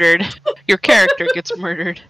Your character gets murdered.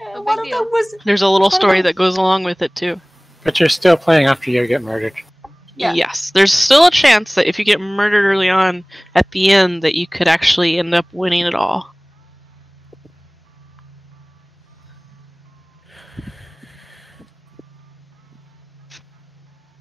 Yeah, No one of them was There's a little story about- that goes along with it too. But you're still playing after you get murdered. Yeah. Yes, there's still a chance that if you get murdered early on, at the end, that you could actually end up winning it all.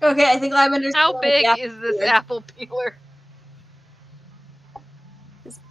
okay. I think I'm understanding. How big the apple is this peeler- apple peeler?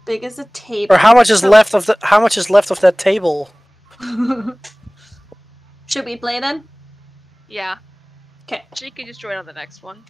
As big as a table. Or how much is left of the how much is left of that table? Should we play then? Yeah. Okay. She can just join on the next one.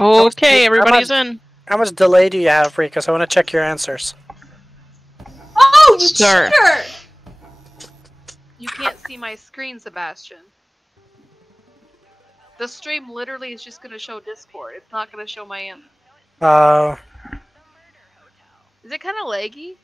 Okay, how everybody's much- in. How much delay do you have, Rika? Because I want to check your answers. Oh, you Sir. cheater! You can't see my screen, Sebastian. The stream literally is just gonna show Discord. It's not gonna show my end. Uh, Is it kind of laggy?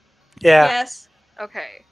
yeah. Yes. Okay.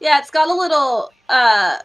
Yeah, it's got a little uh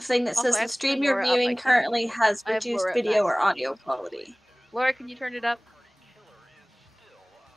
thing that Also, says I the have stream you're Laura up, I viewing can't- currently has I have reduced Laura at video or audio quality. Laura, can you turn it up?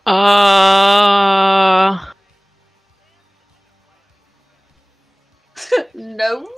Uh, no.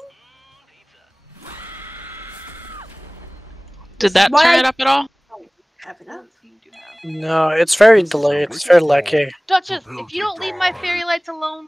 did that Why- turn it up at all? Have it I up. don't seem to have. No, it's very delayed. It's very lucky. Duchess, if you don't leave my fairy lights alone,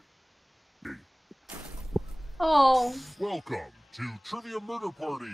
Oh. Welcome to Trivia Murder Party.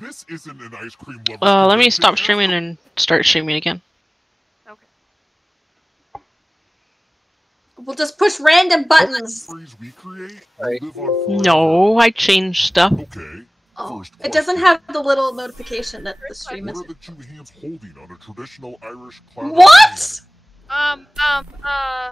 This isn't an ice cream level. Uh, let me stop streaming and start streaming again. Okay. We'll just push random buttons. We create live on. No, I changed stuff. Okay. Oh. It doesn't have the little notification that the stream What is. are the two hands holding on a traditional Irish Claddagh? What? um, um, uh,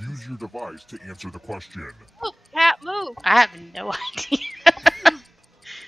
Use your device to answer the question. oh, cat, move. I have no idea.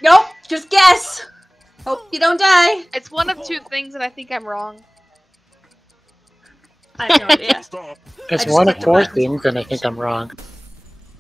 Nope. Just guess. Hope you don't die. It's one of two things, and I think I'm wrong. I have no idea. It's one of four things, and I think I'm wrong.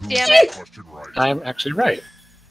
Damn it. the question right? I'm actually right.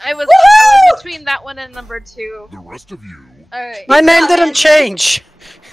I was, I was between that one and number two. The rest of you. All right. My name didn't change.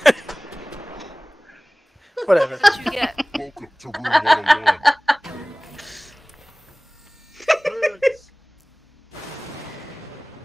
Whatever. What you get? Welcome to Room 101. Pegs.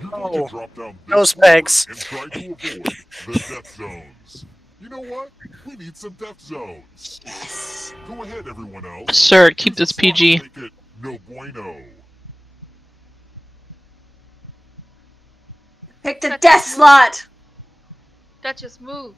You're Oh, to oh. drop down those floor pegs. and try to avoid the death zones. You know what? We need some death zones. Go ahead, everyone else. Sir, keep Use this the slot to PG. make it No bueno. Pick the death slot. Duchess, move.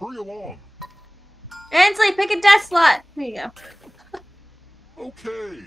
Hurry along. Ansley, pick a death slot. There you go. Okay.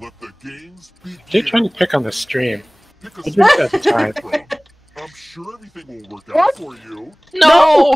Let the games begin. You're trying to pick on the stream. Pick a I do spot that to time. I'm sure everything will work out for you. No!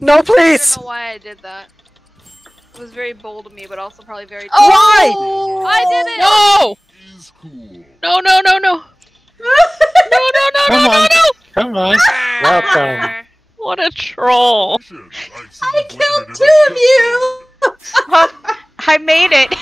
No, please! I don't know why I did that. It was very bold of me, but also probably very. Oh! I did it! No! Is cool. No, no, no, no. No, no, no, Come no, no, on. no! Come on. Welcome. What a troll. I've seen I you killed two of you. Well, I made it.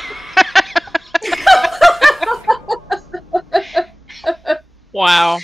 Wow.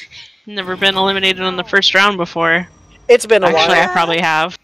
Never been eliminated on the first round before. It's been a Actually, while. I probably have.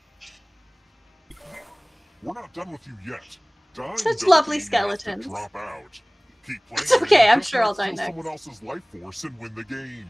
We're not done with you yet. Dying Such lovely mean you have to skeletons. Drop out. Keep It's okay, I'm sure I'll die steal next. Someone else's life force and win the game.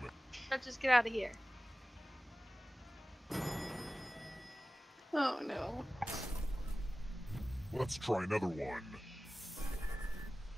Let's just get out of here. Oh no. Let's try another one.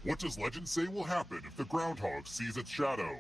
What does legend say will happen if the groundhog sees its shadow?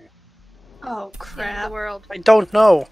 Oh End of the crap. world. I don't know.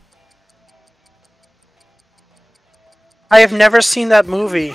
I have never seen that movie.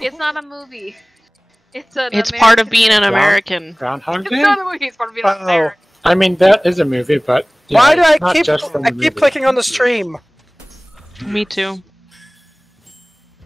It's not a movie. It's an It's part of being an American. Groundhog It's Day? not a movie. It's part of being an Uh-oh. American. I mean, that is a movie, but. yeah, Why do I not keep I keep movie. clicking on the stream? Me too.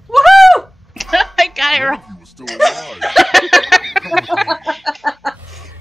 Woohoo! I got it One right. of you is still alive. Come with me.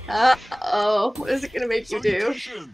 Uh oh. What is it gonna make you do? Salutations!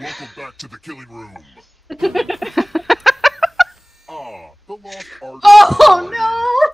Welcome back to the killing room. Ah, the lost art. Oh no!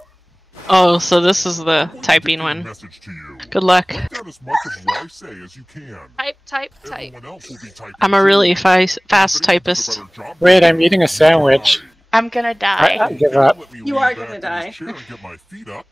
Oh, so this is the I'm going to typing one. Message to you. Good luck. Write down as much of what I say as you can. Type, type, type. Everyone else will be typing I'm a really fi- fast typist. a better job Wait, I'm eating a sandwich. I'm gonna die. I give up. You are gonna in die. this chair and get my feet up.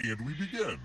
And we begin.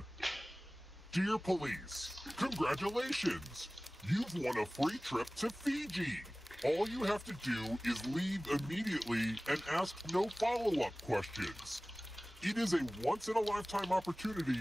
Dear police, congratulations! You've won a free trip to Fiji. All you have to do is leave immediately and ask no follow-up questions. It is a once-in-a-lifetime opportunity.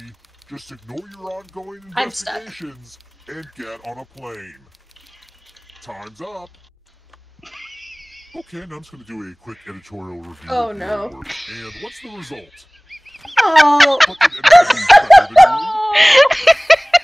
Just ignore your ongoing investigations and get on a plane. Time's up. Okay, now I'm just going to do a quick editorial review. Oh, no. work. And what's the result? Oh, What did anybody do better than you?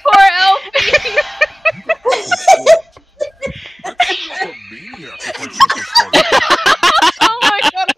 Poor Elfey. You got. I'd a maniac if I this one. oh my god.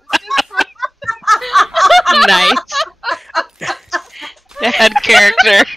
Nice. Head character.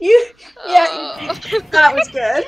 you. Yeah, Oh. that was good.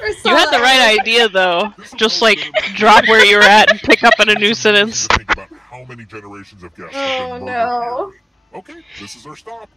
We're You had the right idea though. Just like drop where you're at and pick up in a new sentence. Think about how many generations of guests have Oh, been no. here. Okay, this is our stop.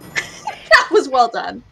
That was well done.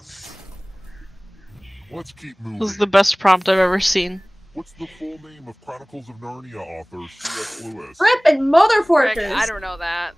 Let's keep moving. This is the best prompt I've ever seen. What's the full name of Chronicles of Narnia author C.S. Lewis? Rip and mother Frick. I don't know that.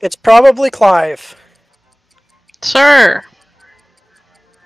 It's probably Clive. Sir!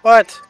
What?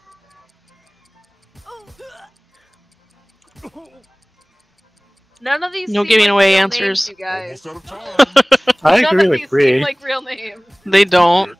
None of these. No giving like away real answers. Names, you guys. Almost out of time. I None agree of with Bri. like real names. They don't.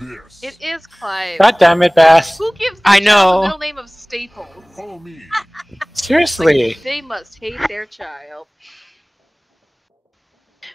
This. It is Clive. God damn it, Bass. Who gives I their child know. the middle name of Staples? Follow me. Seriously. They must hate their child.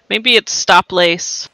Maybe it's Stop Lace.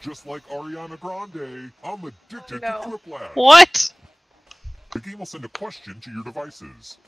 Just like Ariana Grande, I'm addicted No. to Quiplash. What? The game will send a question to your devices.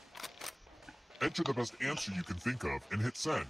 Enter the best answer you can think of and hit send.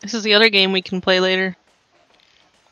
This is the other game we can play later.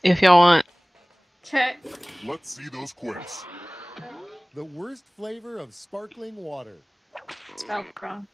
If y'all want. Okay. Let's see those quips. The worst flavor of sparkling water. Spelled wrong.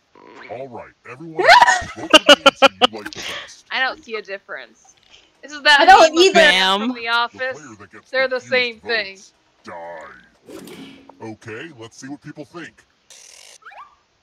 All right, everyone, vote for the answer you like the best. I don't see a difference. This is that I don't either. man from The The Office. player that gets They're the same thing. Die. Okay, let's see what people think.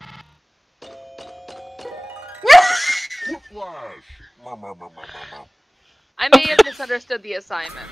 Whiplash. I may have misunderstood the assignment.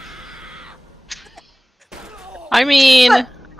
I mean,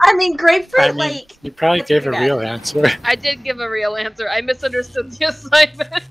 I mean, grapefruit I mean, like. you probably gave a pretty real answer. I did give a real answer. I misunderstood the assignment.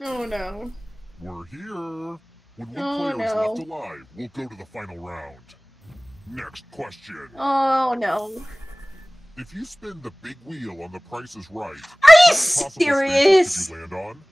Oh no. We're here. When one Oh, player is left alive, we'll go to the final round. Next question. Oh no. If you spin the big wheel on the price is right, Are you what possible spaces serious? you land on?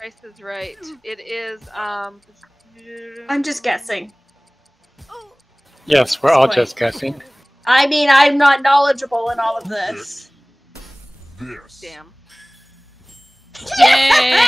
Price is right. It is um. I'm just guessing. Yes, we're all just guessing. I mean, I'm not knowledgeable in all of this. This. Damn. yay!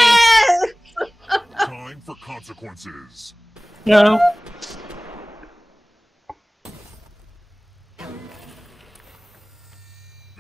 Time for consequences. No.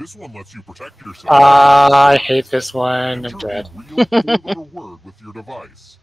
This one lets you protect yourself. Ah, I hate this one. I'm Enter dead. a real four-letter word with your device.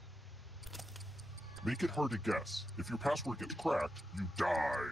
Make it hard to guess. If your password gets cracked, you die.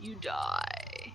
You die.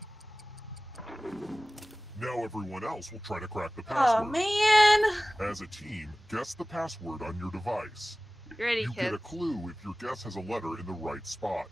Now everyone else will try to crack the password. oh man. As a team, guess the password on your device. You ready, You get a clue if your guess has a letter in the right spot.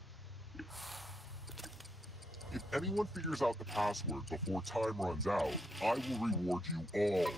If anyone figures out the password before time runs out, I will reward you all.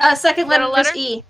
Uh, second letter Middle letter? E.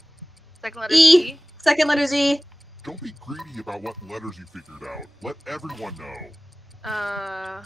Second letter E. E. Second letter's E. Don't be greedy about what letters you figured out. Let everyone know. Uh,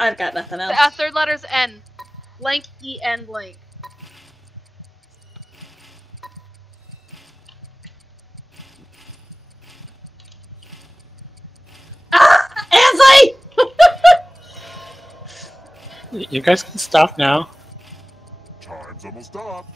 I've got nothing else. the uh, third letter's N. Blank E N blank. You guys can stop now. Time's almost up.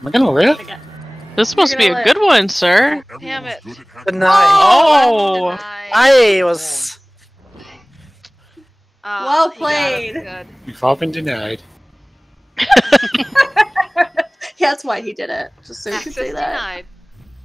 Am I gonna live? This must be gonna a good one, sir. Damn it. good at hacking Denied. Oh! I was. Uh, Well you got it. played. Good. We've all been denied. Yeah, that's why he did it. Just so you could say that. denied.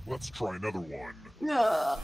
Let's try another one. Ugh.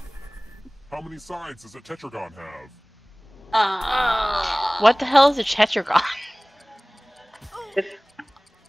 How many sides does a tetragon have? What the hell is a tetragon?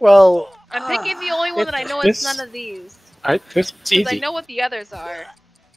Well, I'm picking the only one that I know This- is none of these. I, this one's Because I know what the others are.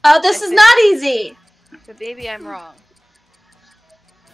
Oh, this I is think- not easy. But maybe I'm wrong.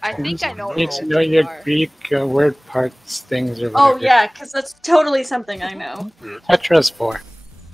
I think I know what You need to know your are. Greek uh, word parts, things, or whatever. Oh yeah, because that's totally something I know. Pick Tetra's four.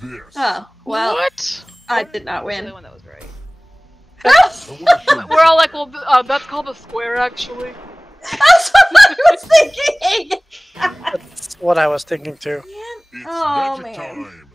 this. Oh well, what? I did not What's the win. We're all like, well, uh, that's called a square, actually. That's what I was thinking. that's what I was thinking too. It's Oh, magic man. time.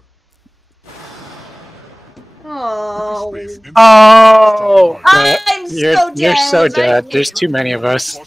Oh, Space into Oh. I'm You're, so dead. you're so dead. There's too many of us.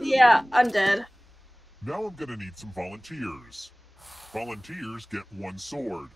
Yeah, I'm dead. Now I'm gonna need some volunteers. Volunteers get one sword.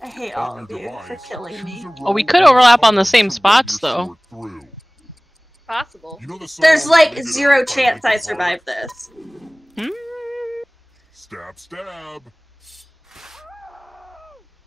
I hate all of you for killing me. Oh, we could overlap on the same spots, though. Possible. You know the song There's like zero chance I survive this. Hmm? Stab, stab.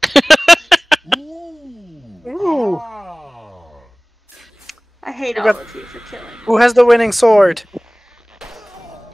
Ooh. Ooh. Ah. I hate all of you for killing me. Who has the winning sword?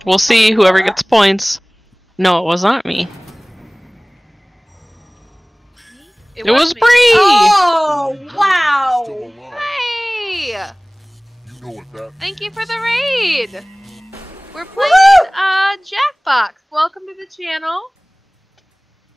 We'll see whoever gets points. No, it was not me. It, was, me. Bri! Oh wow! Hey! You know what that Thank you for the raid! We're playing Woohoo! uh, Jackbox. Welcome to the channel.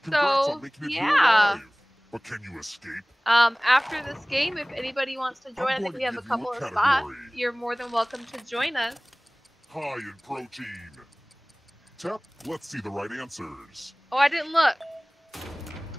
Congrats So, on making it yeah. alive. But can you escape? Um, after this game, if anybody wants to join, I think we have a give you a couple of spots. You're more than welcome to join us. High in protein. Tap, let's see the right answers. Oh, I didn't look.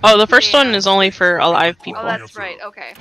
Oh, the first one is only for alive people. Oh, that's right. Okay.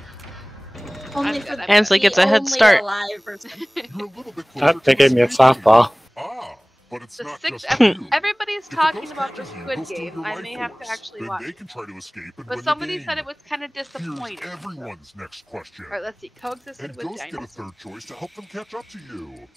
Only for good, the I'm Ansley gets a head start. alive person. You're a little bit closer to they gave me a softball. Ah, but it's The not six. just ev- you. everybody's If the talking about the catches you, Squid Game. I may have to actually watch. they can try to escape and But somebody the said it was kind of disappointing. Here's everyone's next question. All right, let's see. Coexisted And with ghosts get a dinosaurs. third choice to help them catch up to you.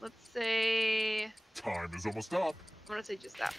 Let's say. Time is almost up. I'm gonna say just that.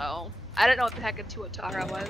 Oh, I don't know what the heck a Tuatara was.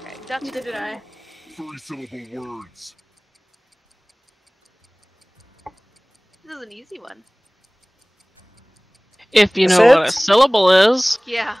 Okay, Dutch. Neither did I. Three syllable words. This is an easy one. If you That's know what a syllable is. Yeah.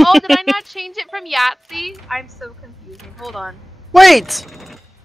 Oh, did I not change it from Yahtzee? I'm so confusing. Hold on. Wait!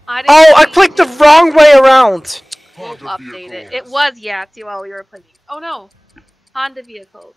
I didn't Oh, I change clicked the wrong way around. We'll Honda update it. It was Yahtzee while we were playing. Oh no, Honda vehicles.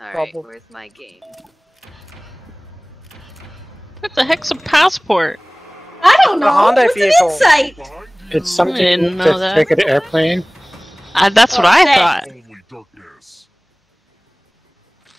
All right, where's my game? What the heck's a passport? I don't know. The know. Honda What's vehicle. an insight? It's something didn't to that. take an airplane. Uh, that's what Oh, I thanks. thought. Only darkness.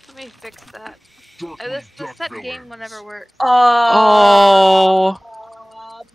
Let me fix that. Darkly Uh, this this set game villains. will never work. Uh, Oh,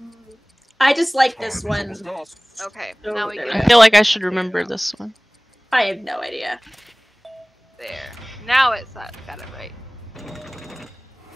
um, I just like this one. Okay, Oh, now we there get we I feel like I should remember this one. I have no idea. There. Now it's that got it right.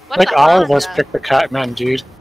What Like the all of us Honda? picked the Catman dude.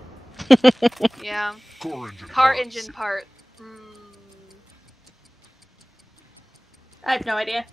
Yeah, Car engine. car parts. engine part. Mm, I have no idea.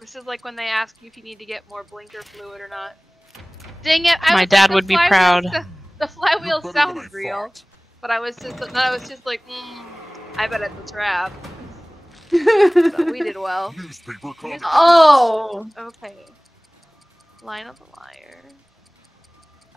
this is like when they ask you if you need to get more blinker fluid or not. Dang it! I My dad would be proud. sa- The flywheel sounds real. But I was just, then I was just like, mm, I bet it's a trap. So we did well. Newspaper comic. oh, Okay. Line of the liar.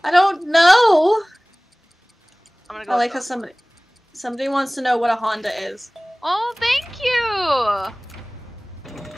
I don't know. I'm gonna go. I with like how somebody somebody wants to know what a Honda is. Oh, thank you.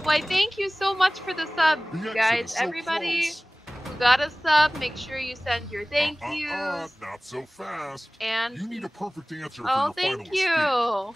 Why, thank you so much for the sub, The you guys. is so Everybody close. who got a sub, make sure you send your thank Uh, uh, yous. uh, not so fast. And You need a perfect answer oh, for thank final you.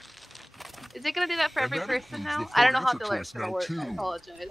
Is it gonna do that for every that person now? I don't know how third the answer alert's gonna work. now, I apologize.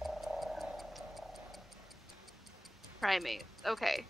Primate. Okay.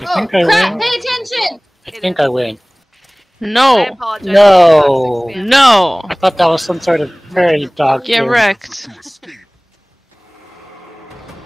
I Oh think I crap! win. Pay attention. I It think is. I win. No, apologize. No. No. I thought that was some sort of fairy dog. Get thing. wrecked.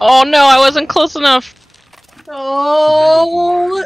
Oh no, I wasn't close enough. Oh,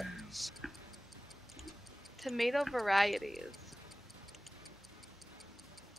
Tomato tomato varieties.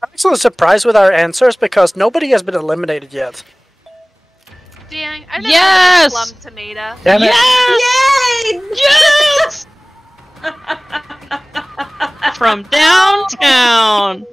I'm actually surprised with our answers because nobody has been eliminated yet. Dang, I never Yes! had a plum tomato. Damn it. Yes! Yes! From downtown.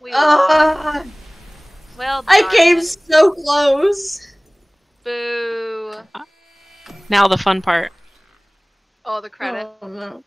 We Uh, well done. I came so close. Boo. Now the fun part. Oh, the credit. Oh, no.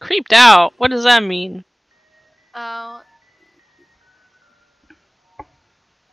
Creeped out. What does that mean? Oh,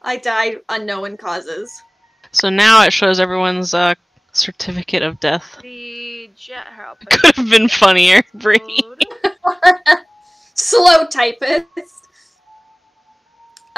I died unknown causes. So now it shows everyone's uh, certificate of death. the jet. Here, Could have been funnier, Bri. Slow typist.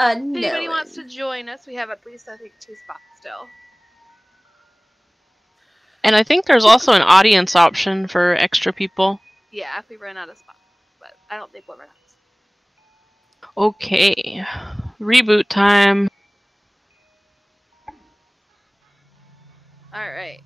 If anybody wants to join us, we have at least I think two spots still. And I think there's also an audience option for extra people. Yeah, if we run out of spots, but I don't think we'll run out. Of spots. Okay. Reboot time. All right.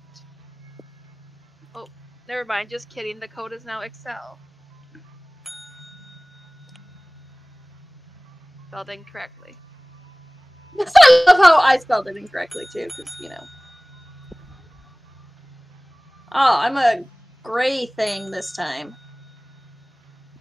Oh, never mind. Just kidding. The code is now Excel. Spelled incorrectly. I love how I spelled it incorrectly too, because you know. Oh, I'm a gray thing this time.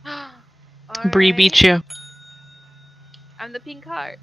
Bri beat you. I'm the pink heart.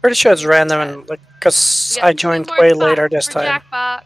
Pretty sure it's random and like because We I joined way spots later this time. Jackbox.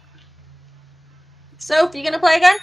So, you gonna play again?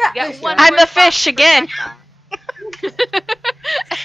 Yeah. We got sure. one I'm more the spot fish again. Poor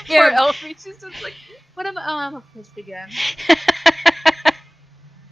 Here. Elfey, she's just like, what am I? Oh, I'm a fish again.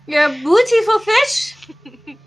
You're a beautiful fish.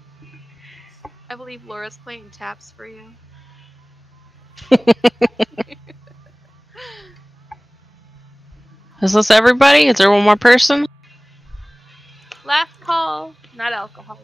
I believe Laura's playing taps for you. Is this everybody? Is there one more person? Last call, not alcohol.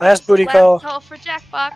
Last booty Last call. call for Jackbox.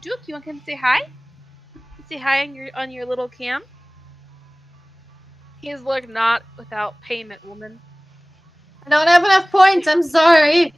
Duke, you want to come say hi? Say hi on your on your little cam. He's like not without payment, woman. I don't have enough points. I'm sorry.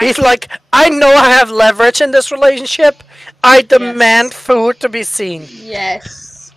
He's like, I know I have leverage in this relationship. I demand food to be seen. Yes.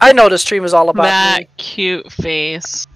I know the stream is all about that me. cute face.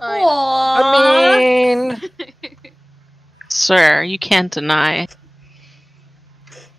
I- Aww. I mean, Sir, you can't deny.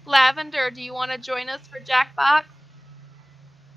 Lavender, do you want to join us for Jackbox?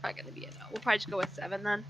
Probably gonna be a no. We'll probably just go with seven then.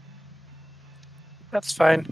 that's fine.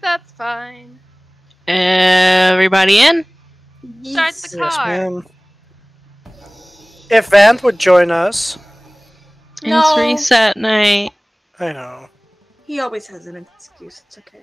That's fine. Everybody in? Start the Yes, car. ma'am. If Vant would join us, No. It's reset night. I know. He always has an excuse. It's okay.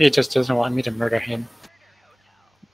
He just doesn't want me to murder him.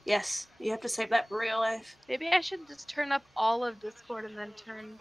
Yes, you have to save that for real life. Maybe I should just turn up all of Discord and then turn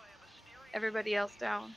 everybody else down.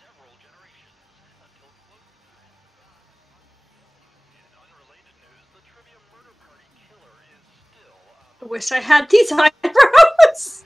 I wish I had these eyebrows.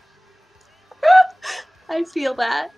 I feel that.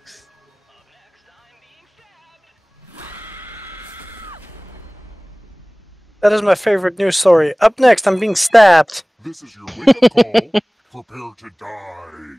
That is my favorite news story. Up next, I'm being stabbed. This is your wake-up call. Prepare to die.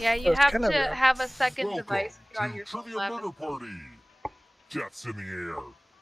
Yeah, you it's have to a- have a second Welcome device on to your phone. Trivia Lavender. Murder Party. Jets in the air.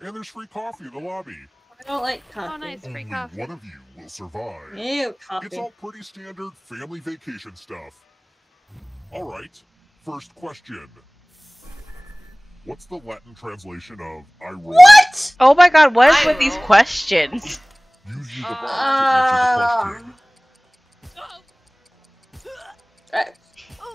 And there's free coffee in the lobby. I don't like coffee. Oh, nice. Free Only coffee. one of you will survive. Ew, coffee. It's all pretty standard family vacation stuff. Alright, first question. What's the Latin translation of I roll? What? Oh my god, what is I with these questions? Use you the Uh, box to answer the question.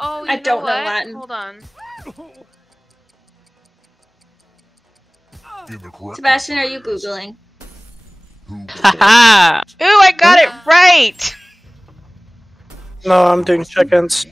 Oh, you I know don't know? Latin. Hold on. In the correct Sebastian, are you googling? Haha! Ooh, I got it right! No, I'm doing check-ins.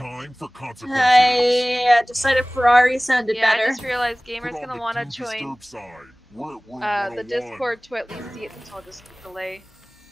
Time for consequences. I uh, decided Ferrari sounded Yeah, I just realized Gamer's on gonna want to join disturb side. We're at uh, the Discord to at least see it, so I'll just delay.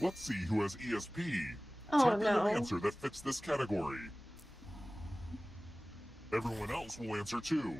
Let's see who has ESP. Oh Type in no. an answer that fits this category. Everyone else will answer too.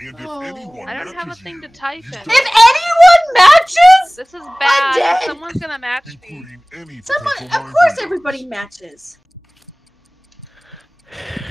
And if Oh. anyone I don't have a matches thing you, to type in. If anyone matches, This is bad. Someone's gonna match me. any someone, of course, readers. everybody matches.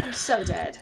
I'm so dead.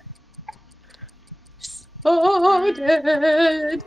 So dead.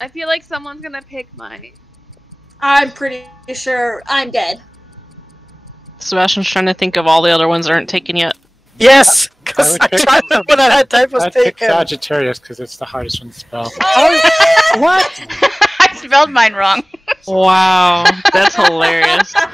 I feel like someone's gonna pick mine. I'm pretty sure I'm dead. Sebastian's trying to think of all the other ones that aren't taken yet. Yes, because would I pick- tried to when that type was I'd pick taken. Sagittarius because it's the hardest one to spell. Oh, oh what? I spelled mine wrong. Wow, that's hilarious.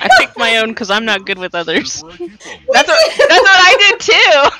I picked my own because I'm not good with others. Here's where I keep 'em. That's what, that's what I did too.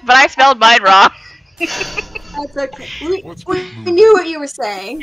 but I spelled mine wrong. That's okay. We, we knew what you were saying.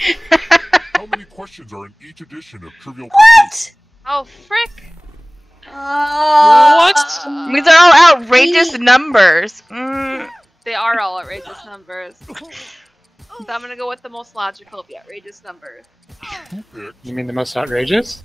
How many questions are in each edition of Trivial What? Oh frick! Uh, What? These are all outrageous numbers. Mm, They are all outrageous numbers. So I'm gonna go with the most logical of the outrageous numbers. You mean the most outrageous?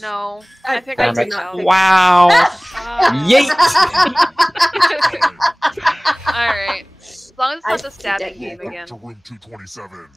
No, I- I picked I did not Wow. Yeet! Alright. As long as it's not the stabbing did game Welcome again. to room 227.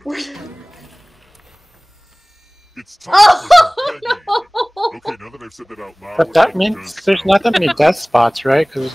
It's time Oh, pegging. no. Okay, now that I've said that out loud, But that means there's not that many death spots, right? Because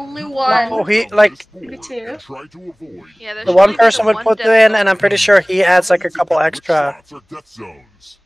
Only Oh, one. he like Me too. Try to avoid Yeah, there the one person would one put death it in, and I'm pretty sure he adds like a couple extra. spots are death zones.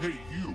Hey, you.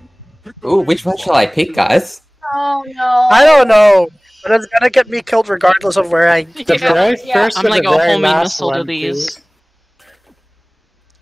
Ooh, which one shall I pick, guys? Oh no. I don't know, but it's gonna get me killed regardless of where I. the Yeah. very Yeah. first I'm and like the a very homing last missile to one, these. too.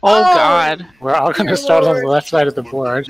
Oh Oh. god. We're all gonna Dear start on the left side of the Look, board.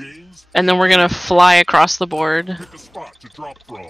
Games, And then we're gonna fly across the board. Pick a spot to drop from.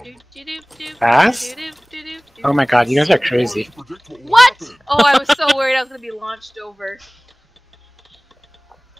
Fast? Oh my god, you guys are crazy. Hard to predict what will What? happen. Oh, I was so worried I was gonna be launched over.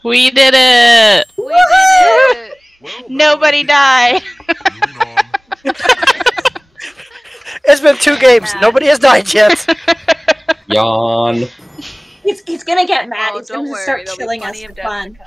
We did it! We did it! Well, nobody died. keep us moving on. It's been two games. Nobody has died yet. Yawn. He's, he's gonna get mad. Oh, he's gonna worry, start there'll killing us for of deaths fun.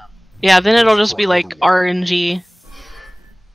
Come. Yeah, then it'll just be like RNG.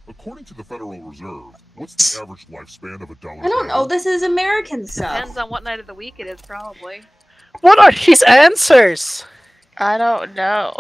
According to the Federal Reserve, what's the average lifespan of a dollar? I don't know. This is American stuff. Depends on what night of the week it is, probably. What are his answers? I don't know.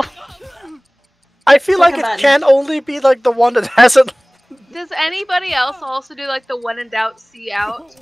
I feel Click like it can only be like the one that hasn't. Does anybody else also do like the when in doubt, see out?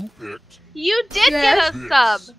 You did Yes. get a this? sub.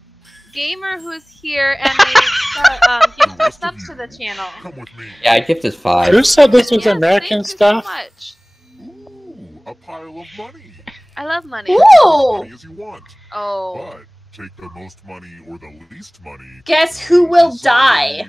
Gamer who's here and they uh, um, gives us subs to the channel. Come with me. Yeah, I gifted five. Who said this was Yes, American thank you stuff? So much. Ooh, a pile of money. I love money. As Ooh! as you want. Oh. But take the most money or the least money. Guess who will die?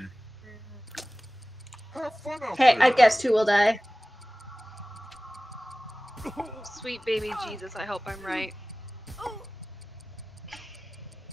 Have fun out Okay, there. I guessed who will die. Sweet baby Jesus, I hope I'm right.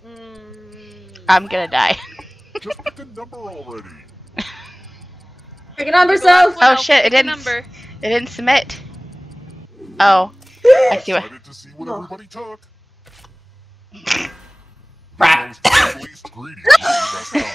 Mm. I'm gonna die. Just pick a number already. Pick a number, Pick a last so. one, Oh, I'll shit, it didn't- Number. It didn't submit. Oh, I see what. Excited to see what Oh. everybody took. Crap. Those that are least greedy really messed up.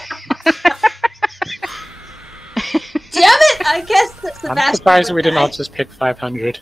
Damn it! I guess that I'm surprised we didn't all just pick 500.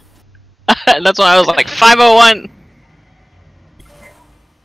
That's why I was like 501.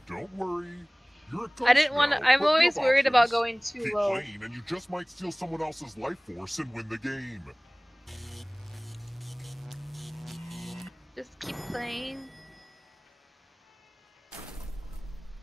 Don't worry. You're a ghost I didn't want to. I'm always have worried about going too Keep low. playing, and you just might steal someone else's life force and win the game. Just keep playing.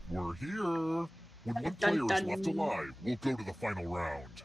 We're here. When one Dun, player is dun. left alive, we'll go to the final round.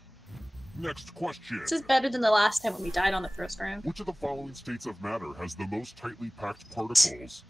Next question. This is better than the last time when we died on the first round. Which of the following states of matter has the most tightly packed particles?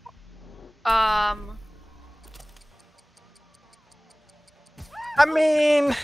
Um, I mean,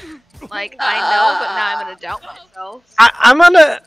like I know, but now I'm gonna doubt myself. I, I'm gonna.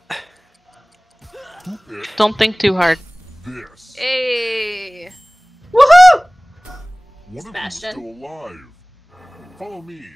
Don't think too hard. this? Hey, Woohoo! One Sebastian. still alive. Follow me.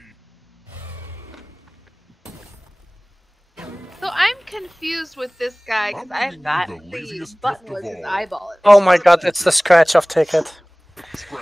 so I'm confused with this guy because I'm I've got the the button gift was his eyeball. Oh my god, it's the scratch off ticket.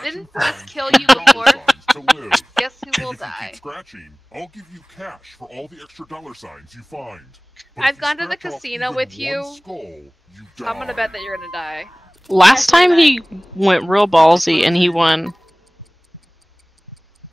Didn't and this kill you before? Signs To live. Guess who will if you die? keep scratching, I'll give you cash for all the extra dollar signs you find. But I've gone to the casino with you. Skull, you. I'm gonna bet that you're gonna die. Last time feel he went real ballsy and he won.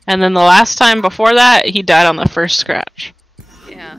And then the last time before that, he died on the first scratch. Yeah.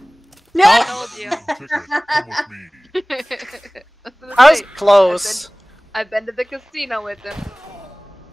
No. I told you. Ticket, come with me. I was gonna I was say, close. I've been to the casino with him.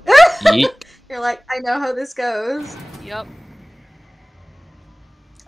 Yeet. You're like, I know how this goes. Yep.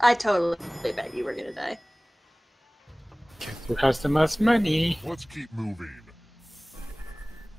I totally bet you were gonna die. Guess who has the most money? Let's keep moving.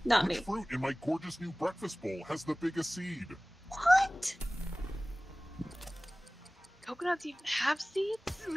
Not Which me. fruit in my gorgeous new breakfast bowl has the biggest seed? What? Coconuts even have seeds?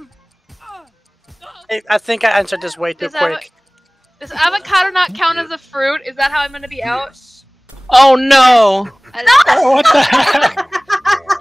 I, I think I answered this way too Does quick. Does avocado not count as a fruit? Is that how I'm gonna be out? Yes. Oh no! I didn't, Oh, what the heck?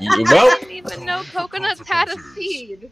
You- I didn't even know coconuts had a seed.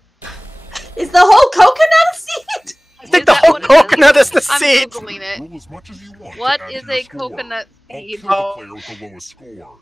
Is the whole coconut a seed? I think Is the whole what it is? coconut is the I'm seed. googling it. Roll as much as you want. to What add is to your a score. coconut I'll seed? kill the Oh. player with the lowest score.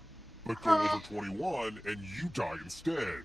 But go Oh. over 21 and you die instead.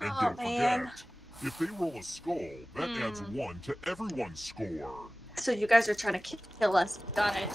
And Oh, don't man. forget, if they roll a skull, that Hmm. adds one to everyone's score. So you guys are trying to ki- kill us. Got it.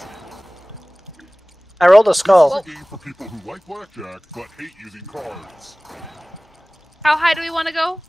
I rolled a This skull. is a game for people who like blackjack but hate using cards. How high do we want to go?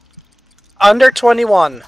Under 21.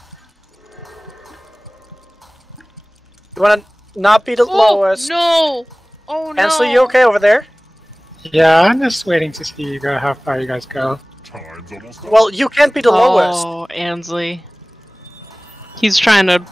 You wanna not be the lowest? no! Oh no! Ansel, you okay over there? Yeah, I'm just waiting to see you go how far you guys go. Time's almost up. Well, you can't be the oh, lowest. Oh, Ansley. He's trying to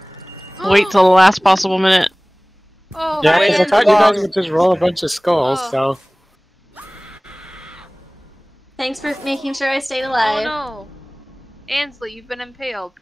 wait till the last possible minute. Oh, Yeah, because I man. thought you guys would just roll a bunch of skulls, Oh. so. Thanks for making sure I stayed Oh alive. no! Ansley, you've been impaled.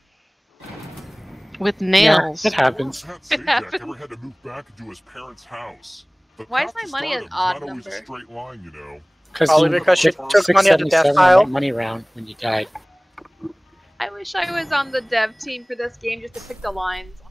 With Yeah, nails. it happens. Pat Sajak ever had to move back into his parents' house. The Why is my money an stardom's odd not always a number? straight line, you know. Because Probably you because you took took money out of the death pile. money round when you died. I wish I was on the dev team for this game just to pick the lines.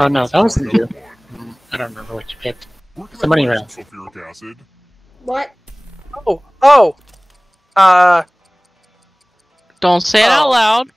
Oh no, that wasn't you. Another one. I don't remember what you picked. Where can The money round. Sulfuric acid. What? Oh, oh. Uh, Don't say it Oh. out loud.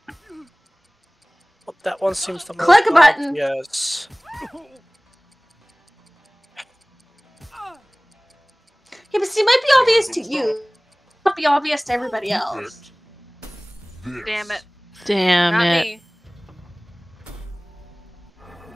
that one seems to most Click a button. Yes. Yeah, but see, it might be obvious to you. It might be obvious to everybody else. Damn it. Damn Not it. me.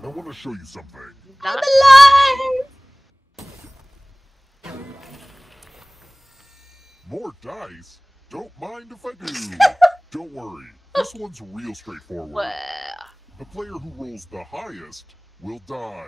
I want to show you something. I'm Not alive! More dice? Don't mind if I do. Don't worry. This one's real straightforward. well. The player who rolls the highest will die.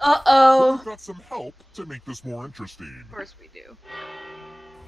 Uh oh. We've oh. got some help to make this more interesting. Of course we do.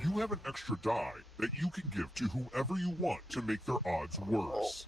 You have an extra die that you can give to whoever you want to make their odds worse.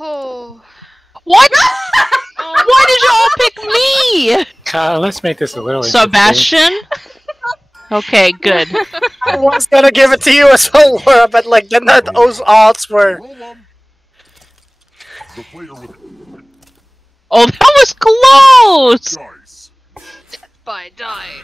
Oh. What? Why did you all pick me? Uh, let's make this a little interesting. Sebastian? Okay, good. I was gonna give it to you as well, Laura, but like then that, those odds were. Roll 'em. The player with Oh, that was close! dice. by die.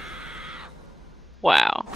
Wow.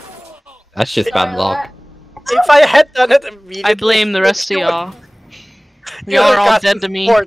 that's just bad luck. If I had done it immediately, I blame the rest of y'all. You Y'all would've are all dead to me. I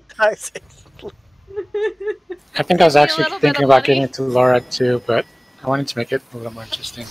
think I was actually thinking about money. getting it to Laura too, but I wanted to make it a little more interesting.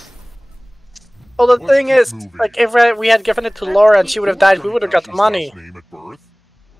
Well, the Let's thing keep is, moving. like, if uh, we had given it to Laura and she would have died, we would have got the money. last name at birth.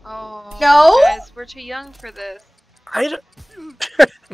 Oh. No? Guys, we're too young for this. I don't...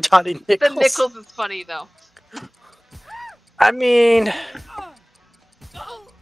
Johnny Nichols. The Nichols. Nichols is funny though. I mean,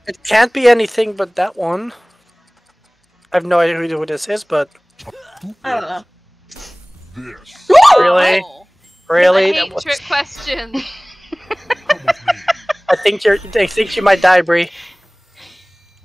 it can't be anything but that one. I have no idea who this is, but I don't know. This. really, Oh. really, I that hate was- trick questions. Come. I think you're. I think you might die, Bri.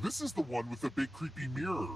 This is the one with the big creepy mirror.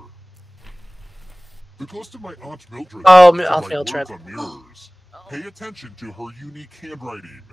The ghost of my aunt Mildred. Oh, used to Aunt Mildred. on mirrors. Pay attention to her unique handwriting.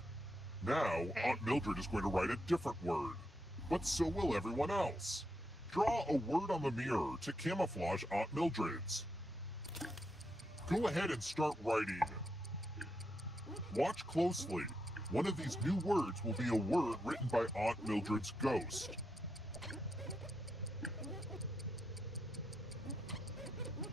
Now, Aunt Mildred is going to write a different word, but so will everyone else. Draw a word on the mirror to camouflage Aunt Mildred's. Go ahead and start writing. Watch closely. One of these new words will be a word written by Aunt Mildred's ghost.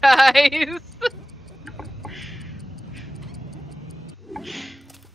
Guys.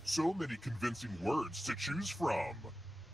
So many convincing words to choose from.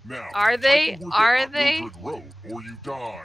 Now, are they? Are they? Road or you die.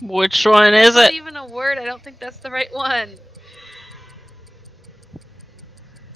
Which one is it? Not even a word. I don't think that's the right one.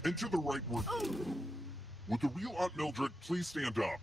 Enter the right word. Oh. Would the real Aunt Mildred please stand up?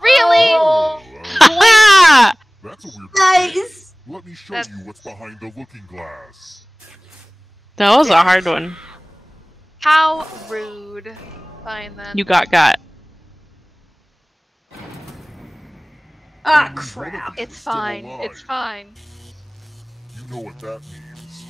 Really? Oh, oh that's a weird. Nice. Let me show that's... you what's behind the looking glass. That was a hard one. How rude. Fine then. You got got. Ah, Only one of crap. It's fine. It's fine. You know what that means.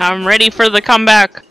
I'm ready for the comeback.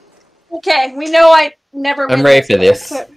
Okay, we know I never. I'm ready for this. but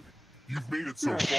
You've made it so far.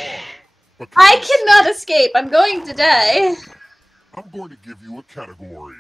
But I cannot escape. I'm going to die. I'm going to give you a category.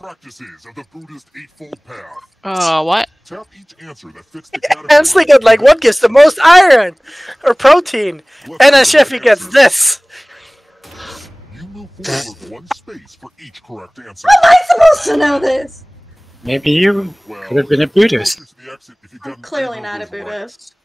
Practices of the Buddhist Eightfold Path. Uh, what? Tap each answer that fits the category. And thinking like, what gives the most iron or protein? Let's And then see what Sheffy gets answers. this. You move forward one space for each correct answer. How am I supposed to know this? Maybe you Well, could have been a Buddhist. closer to the exit if you'd I'm clearly not a those right. Buddhist.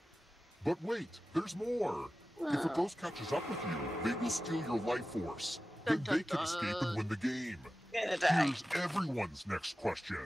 But wait, there's more. If a ghost catches up with you, they will steal your life force. Then they can escape and win the game. Gonna die. Here's everyone's next question.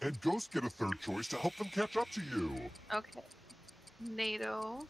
And ghosts get a third choice to help them catch up to you. Okay. NATO.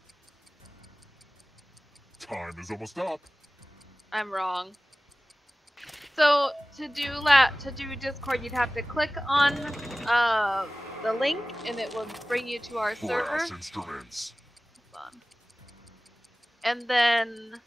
Time is almost up. I'm wrong. So to do la to do Discord, you'd have to click on uh the link, and it will bring you to our server. Brass instruments. Hold on. And then,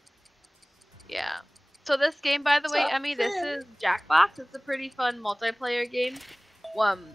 yeah. So this game, by the way, Sup, Emmy, this is Jackbox. It's a pretty fun multiplayer game. Um,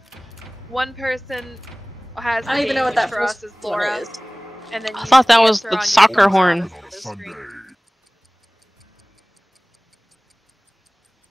one person has. I don't even know what that for us is Laura, is. and then I thought that was the soccer horn. On on a Sunday.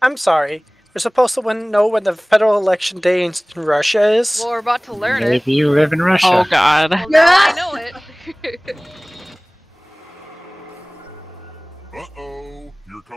I'm sorry. We're supposed to win, know when the federal election day in in Russia is. Well, we're about to learn it. Maybe you live in Russia. Oh god. Well, now I know it.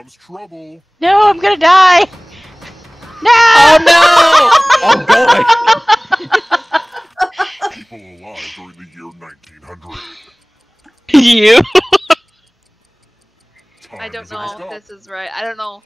comes trouble. No, I'm gonna die. No. Oh no! Oh boy! People alive during the year 1900. no! you. Time I don't know if this is right. I don't know.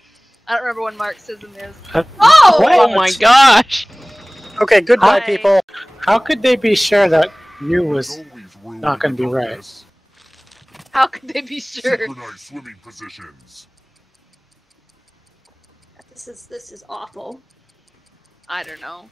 I don't remember when Marxism is. Uh, oh! Oh my gosh. Okay, goodbye, Hi. people. How could they be sure that you was There's always room not gonna be right. How could they be sure? Synchronized swimming positions. This is this is awful. I don't know.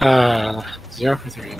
uh zero for three?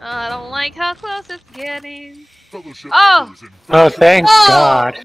I don't like how close it's getting. Fellowship Oh! Oh, thank Oh! God! Man!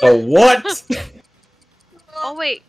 So what? Oh wait,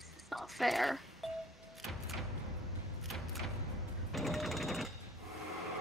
It's not fair.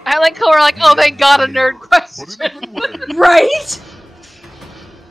I like how we're like, oh thank God, a nerd question. in a good way. Right?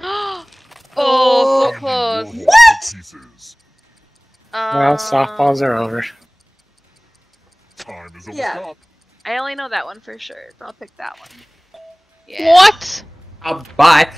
oh, Oh. so close. Andy Warhol Pieces. Well, Um, softballs are over. Time is Yeah. up. I only know that one for sure, so I'll pick that one. Yeah. What? Oh, bye.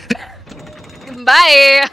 Bye.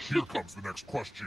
Here comes the next question.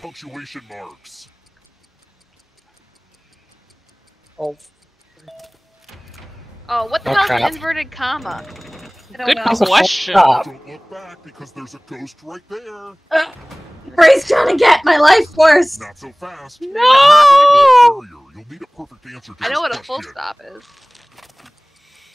Punctuation marks. Oh, Oh, what the Oh, hell's crap. an inverted comma? Good know. That's a full question. stop. Don't look back because there's a ghost right there. Uh, Bray's trying to get my life force. Not so fast. No! You'll need a perfect answer to I know what a full stop is.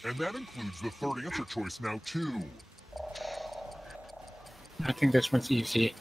And that includes the third answer choice now too. I think this one's easy.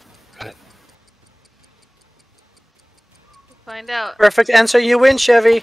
Find out. perfect answer. You win, Chevy.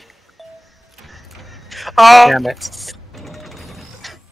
Oh, Damn it.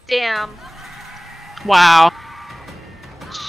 Damn. Wow.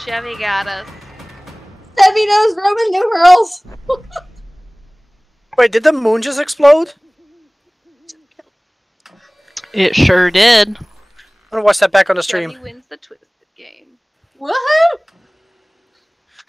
Chevy got us. Debbie knows Roman numerals. wait, did the moon just explode? It sure did. I'm gonna watch that back on the stream. Chevy wins the twisted game. Woohoo!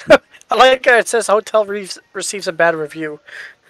I like how it says hotel re- receives a bad review.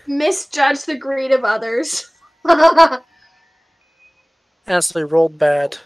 Misjudge the greed of others. Honestly, rolled bad.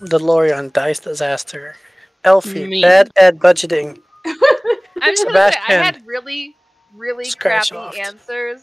The Lorion dice disaster. Elfey, Me. bad at budgeting. I'm just gonna say, I had really really Scratch crappy off. answers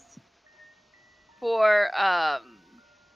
for um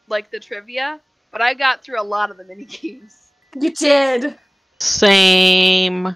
like the trivia, but I got through a lot of the mini games. You did. Same.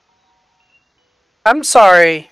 I'm sorry.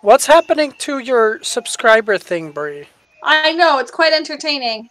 What's happening to your subscriber thing, Bri? I know, it's quite entertaining.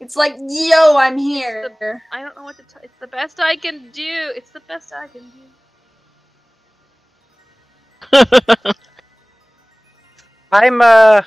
It's like, yo, I'm here. I don't know what to tell. It's the best I can do. It's the best I can do. I'm uh,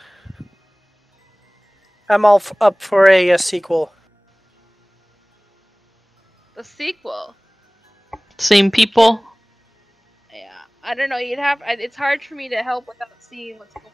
I'm all f- up for a, uh sequel. The sequel. Same people. Yeah, I don't know. You'd have. It's hard for me to help without seeing what's going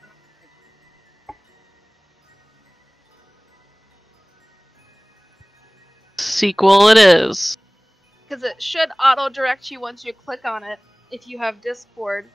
Sequel it is. Because it should auto direct you once you click on it if you have Discord.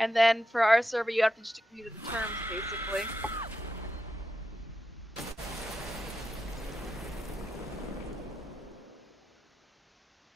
And then for our server, you have to just agree to the terms, basically.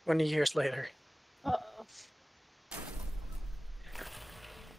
Twenty years later. Uh-oh.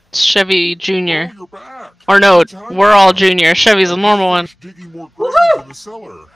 It's Chevy Jr. Oh. Or no, we're all Junior. Chevy's a normal one. Finish Digging more graves in the cellar.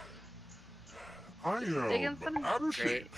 I Digging am some out of shape.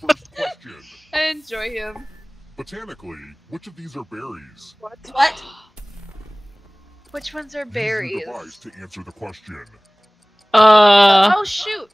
First question. I enjoy him. Botanically, which of these are berries? What? What? Which ones are Use berries? your device to answer the question. Uh, oh shoot!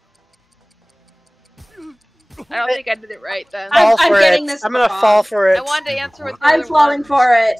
I don't think I did it right then. I'm- Fall I'm for getting it. this I'm gonna wrong. fall for it. I wanted to answer with. I'm falling ones. for it.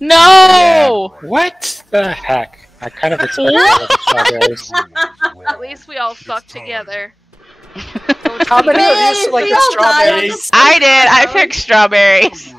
no! What the heck? I kind of expected all the strawberries. At least we all stuck time. together. How many of you Yay, selected we all died. strawberries? I did. I picked strawberries.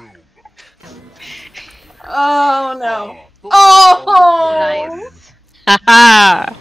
Oh no. Oh! Nice. Haha.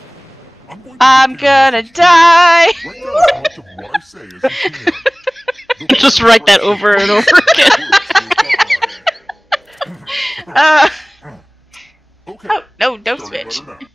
I'm, going to I'm gonna die. Write down as much of what I say as you can. The Just write that over and over will die. Uh, Okay. oh, no, don't switch. letter now.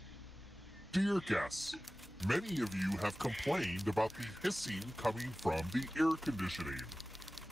Dear guests, many of you have complained about the hissing coming from the air conditioning.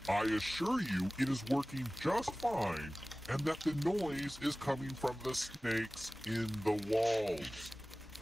I assure you it is working just fine and that the noise is coming from the snakes in the walls.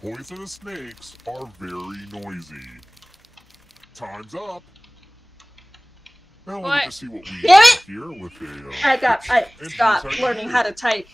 Poisonous snakes are very noisy. Time's up. Now let me What? just see what we Damn have it! here with a. Uh, I got. I and stopped learning how to type.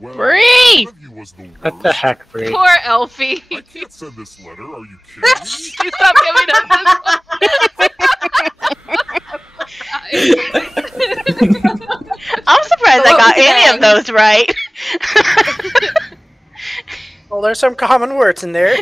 Well, Bri! one of you was the What the heck, Bri? Poor Elfey. I can't send this letter. Are you kidding me? you stop giving us this I'm surprised I got any that? of those right. Well, there's some common words in there.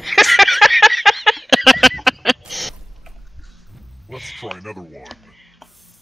Let's try another one.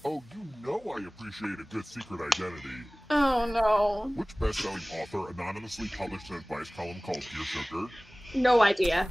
Oh, you know I appreciate a good secret identity. Oh no. Which best-selling author anonymously published an advice column called Dear Sugar? No idea.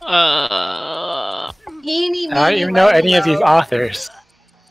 Uh, Eeny, I don't even know miny, any of these authors.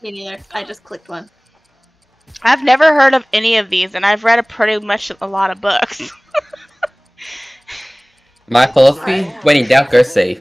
Me neither. I just clicked one. I've never heard of any of these, and I've read a pretty much a lot of books. My philosophy, when in doubt, go see.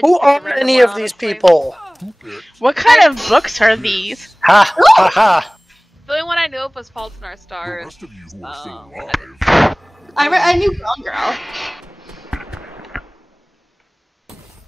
Who are picked a random any of these honestly. people? Who picked? What kind of books are these? Ha ha ha! The only one I knew of was Fault in Our The rest of you who are Oh. still um, alive. I, I knew Gone Girl.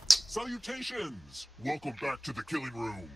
Salutations! Welcome back to the killing room.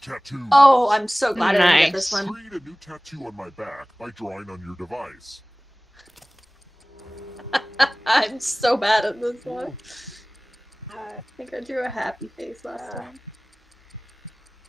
Tattoo. Oh, I'm so glad I didn't get this one. Create a new tattoo on my back by drawing on your device. I'm so bad at this one. I think I drew a happy face last time.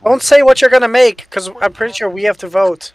Don't say what you're gonna make, because I'm pretty sure we have to vote.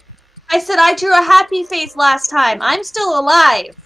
I said I drew a happy face last time. I'm still alive.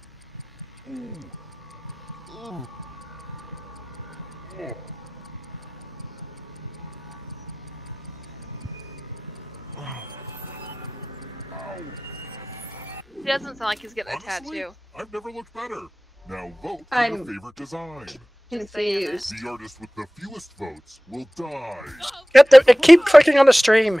He doesn't sound like he's getting a tattoo. I've never looked better. Now vote for I'm- your favorite design. Confused. The artist with the fewest votes will die. Get the, keep clicking on the stream.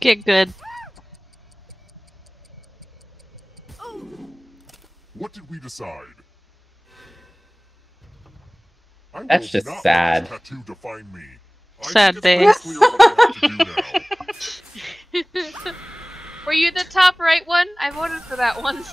get good. What did we decide? I will That's just not sad. this tattoo define me. Sad day. pretty clear what I have to do now. Were you the top right one? I voted for that one.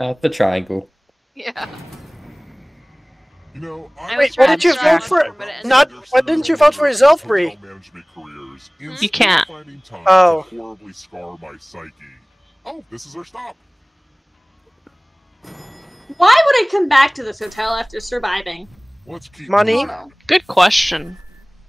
Uh, the triangle. Yeah. You know, I I Wait, why trying did you vote for one, it not? up- Why didn't you vote for yourself, Bri? You can't. Oh. Horribly scar my psyche. Oh, this is our stop. Why would I come back to this hotel after surviving? Let's keep Money? moving. Good question.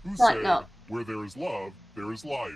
Who What? said, No. where there is love, there is life?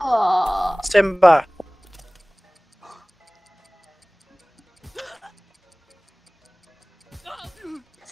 Oh. Simba.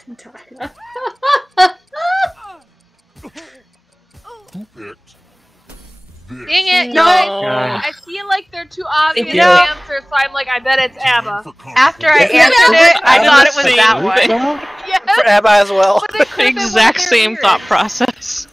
Who picked this? Dang it, No. guys. God. I feel like they're too obvious You know- answers, so I'm like, I bet it's ABBA. After I consequences. answered it, I did thought it was same that one. Yes, For ABBA as well. but it could've been one Exact same lyrics. thought process.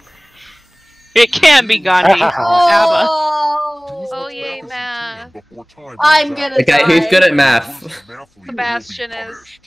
It can be Gandhi. ABBA. Oh. Oh, yay, Math math. as you can before time I'm runs gonna out. Okay, who's good at math? Losing math leader will be Sebastian is.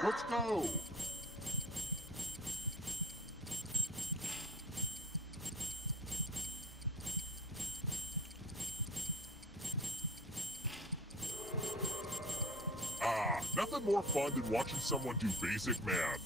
Punished. Let's go. Ah, nothing more fun than watching someone do basic math.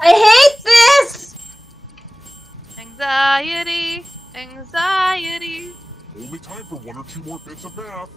I hate this! Anxiety, anxiety. Only time for one or two more bits of math.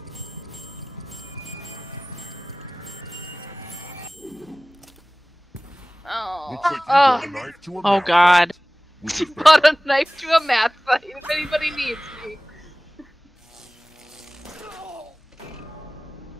Oh. Looks like you oh. a knife to a Oh math God. fight, which is Brought a knife to a math fight if anybody needs me.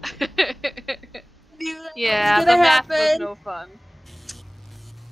yeah, the gonna math was no fun.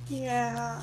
Yeah.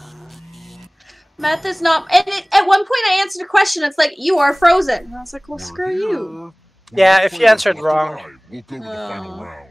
Math is not. And it, at one point, I answered a question. It's like you are frozen. And I was like, well, We're screw you. Yeah, if you answered wrong. alive. We'll go to the final Oh. round.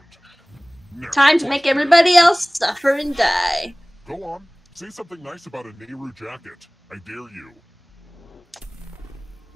Time to make everybody else suffer and die. Go on. Say something nice about a Nehru jacket. I dare you.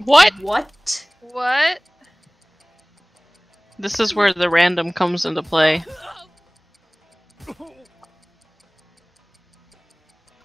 What? What? What? This is where the random comes into play.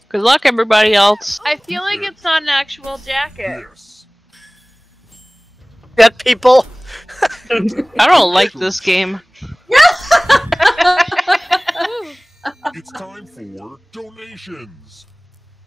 Good luck, everybody else. I feel like it's not an actual jacket. Yes. Dead people. I don't like this game. It's time for donations.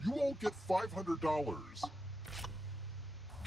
You all get $500.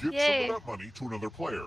Give Yay. some of that money to another player.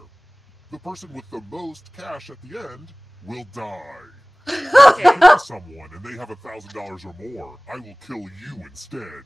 The person with the most cash at the end will die. If you kill someone and they have $1,000 or more, I will kill you instead.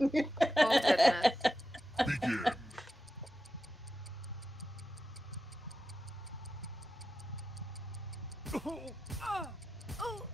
Oh goodness. Begin. Oh, ah, oh.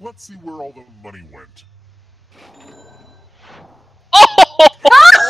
Let's see where all the money went.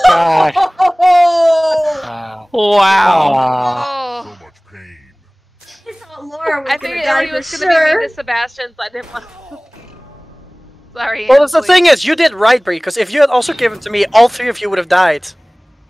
God. Oh! Wow. Wow. So Oh. much pain. I thought Laura was I gonna figured die everybody for was gonna be sure. mean to Sebastian, so I didn't want. Sorry. Well, that's the Ansley. thing is, you did right, Bri, because if you had also given to me, all three of you would have died.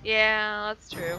Yeah, that's true.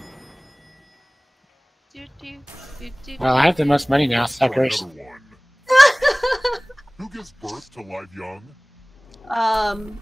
Well, I have the most money now, Let's suckers. another one. Who gives birth to live young? um.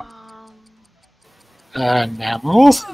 Um, Uh, mammals?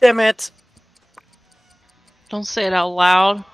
Damn it. Don't say it out loud.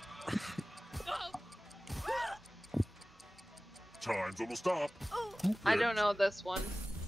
Time's almost up. Who I don't know this one.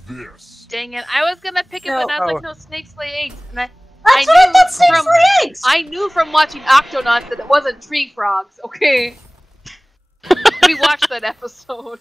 This. Dang it! I was gonna pick it, No, but I was oh. like, no, snakes lay eggs, and I, That's I what I knew thought snakes from- lay eggs. I knew from watching Octonauts that it wasn't tree frogs. Okay. We watched that episode.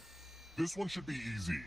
This one should be easy.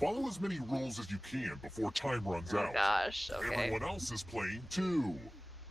Follow as many rules as you can before time runs Oh out. gosh. Okay. Everyone else is playing too.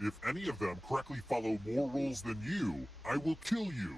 If any of them correctly follow more rules than you, I will kill you.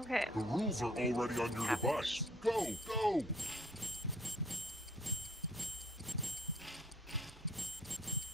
Okay. The rules are already on your device. Go, go!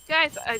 Guys, I.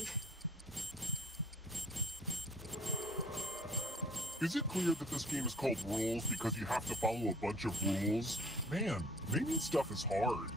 Is it clear that this game is called Rules because you have to follow a bunch of rules? Man, naming stuff is hard.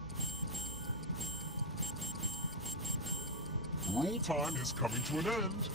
Rule time is coming to an end.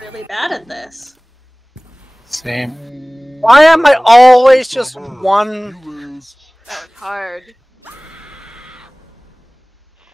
Really bad at this. Same. Why am I always just one? That was hard.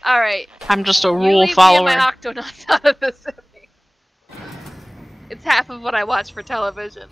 All right. I'm just a rule follower. You leave me my out of this it's half of what I watch for television.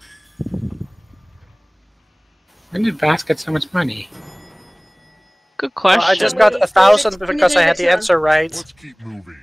When did Bass get so much money? Good Well, question. I just got a thousand because I had the answer right, Let's keep moving.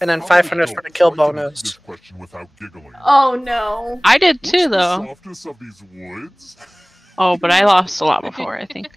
and then How five many hundred for the kill like to read bonus. Question without giggling. Oh no. I did What's too, the though. of these woods? Oh, but I lost a lot before, I think.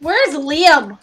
Where's Liam?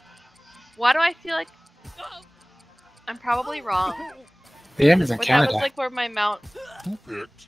Why do I feel like oh, I'm probably wrong? The M is in But that was like where my mount. Who picked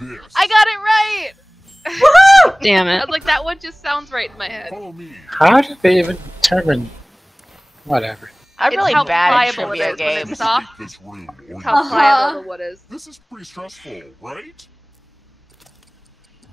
this? I got it right. Woohoo! Damn I it. was like, that one just sounds right in my head. How did they even determine? Whatever. I'm It's really how bad at pliable it trivia is when it's games. soft. Escape this room, How pliable the wood is. This is pretty stressful, right?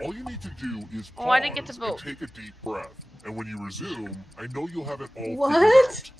All you need to do is pause Oh, I didn't get to and take a deep breath. And when you resume, I know you'll have it all figured What? out.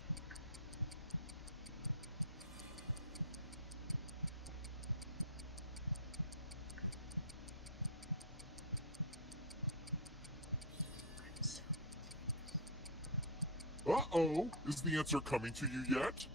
Uh-oh, is the answer coming to you yet?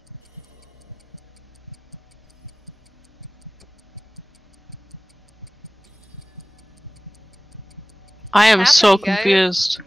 I am so confused.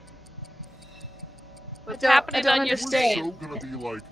What's happening on your understand. screen? So gonna be like.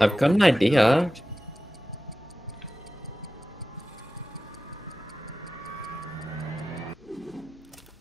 I've got an we figured it idea. out.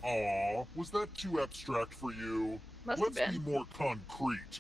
Aw, was that too abstract for you? Must Let's be more concrete.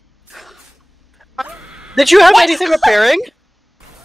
Did you have anything appearing?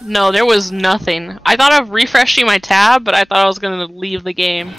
No, there was nothing. I thought of refreshing my tab, but I thought I was gonna leave the game.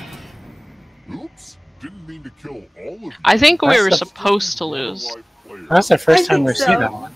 Oops, didn't mean to kill all of you. I think we That's were supposed to lose. Real-life. That's the first I time we've so. seen that one.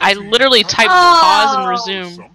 I literally typed Oh. pause and resume.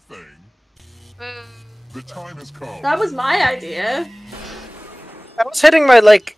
The time has come. That was my idea. I was hitting my like,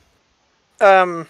um,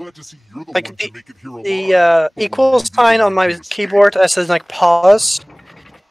Glad to see you're the like one the- to make it here alive. the uh, equal what do you sign on my keyboard that says like pause,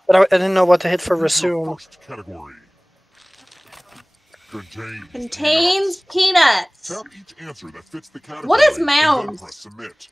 but I, I didn't know what to hit for resume. First category. Contains. Contains peanuts. peanuts. Tap each answer that fits the category. What is and then mounds? press submit.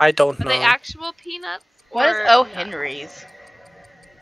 I don't know. Are they actual peanuts? What is or O. Henry's?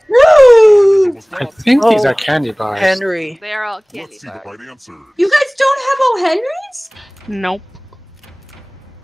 Woo! I up. think these Oh, are candy bars. Henry. They are all candy Let's see the bars. right answer. You guys don't have O. Henry's? Nope.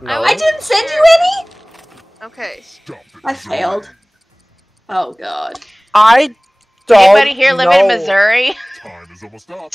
No. I didn't send you any? Okay. I failed. Oh god. I don't. Anybody here live in. Missouri? Time is almost up.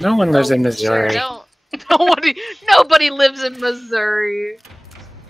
No one lives in Missouri. don't. Nobody, nobody lives in Missouri.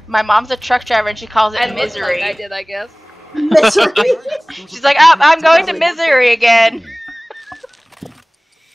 My mom's a truck driver and she calls it And misery. I did, I guess. Misery. She's like, oh, I'm going to Missouri again.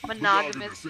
Monogamous.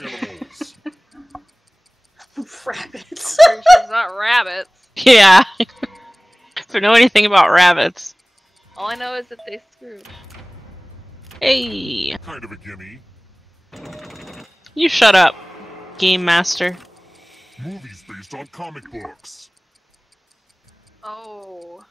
Monogamous animals. Rabbits. I'm pretty sure it's not rabbits. Yeah. if you know anything about rabbits. All I know is that they screw. Hey. Kind of a gimme. You shut up, Game Master. Movies based on comic books. Oh.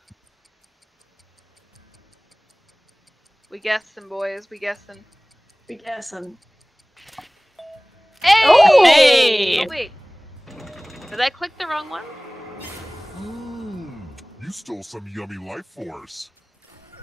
We guessing, boys. We guessing. We guessing. Hey! Oh! oh hey! Oh, wait. Did I click the wrong one? Mmm. You stole some yummy life force.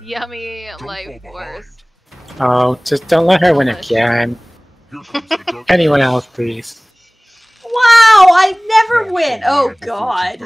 Yummy Don't life force. Oh, just don't let her win again. Here comes the dark Anyone else, please. Wow, I never Not win. Oh god.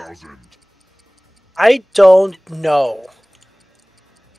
I don't know.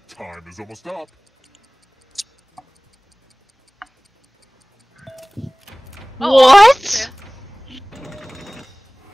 Time is almost up. Oh, What?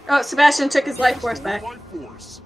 Okay. Oh, Sebastian took his life force back. Life force.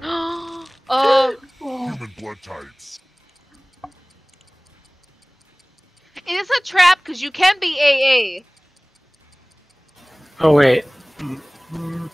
oh, Human blood types. it is a trap because you can be AA. Oh wait. Mm,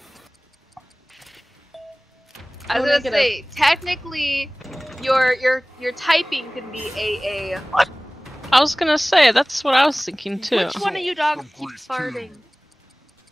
I was Oh, gonna negative. say, technically, your your your typing can be AA. I was gonna say, that's what I was thinking too. Which one of you dogs keeps Grease farting?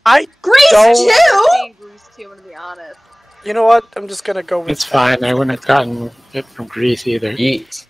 Too. I Grease Don't- too? Being Bruce too, I'm gonna be honest. You know what? I'm just gonna go with. It's fine. I wouldn't have gotten it from Grease either. Yeet.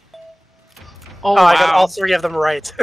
Oh, Oh, I got all three of them right.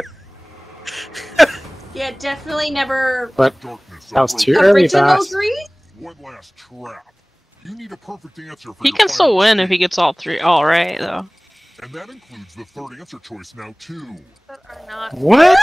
Yeah, definitely never But Darkness that was too approaches. early, original boss. Greece. One last trap. You need a perfect answer for He your can still final win if he gets all three. All right, though. And that includes the third answer choice now too. That are not. What?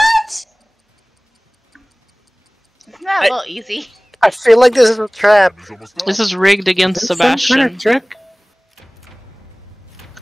Isn't that a I- little easy? I feel like this is a trap. Time is almost up. This is rigged against Is this some kind Sebastian. of trick?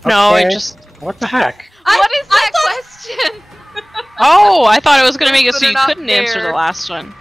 No, Okay. it just. What the heck? I, what is I that thought- question? Oh, I thought it was gonna make it so you couldn't answer the last one.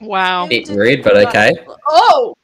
Wow. Bit rude, but okay. Oh,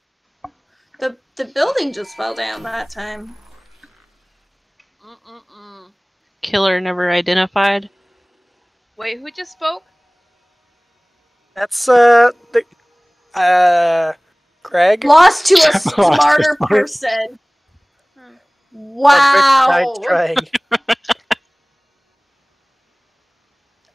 the the building just fell down that time. Killer never identified. Wait, who just spoke? That's uh the uh Greg. Lost to a smarter person. Hmm. Wow. But Rick.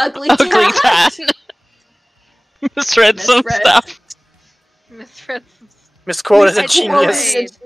Ugly, Ugly tat. tat. Misread some stuff. Misread some Misquoted a I genius.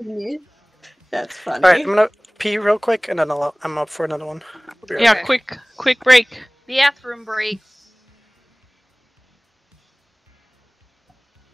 That's funny. Alright, I'm gonna pee real quick and then I'll, I'm up for another one. I'll right Yeah, Okay. quick, quick break. bathroom break.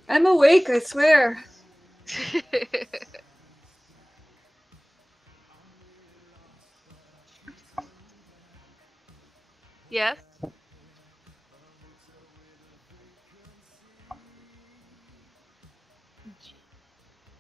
I'm awake, I swear. yes.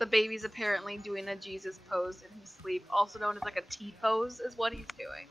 The baby's apparently doing a Jesus pose in his sleep, also known as like a T pose, is what he's doing.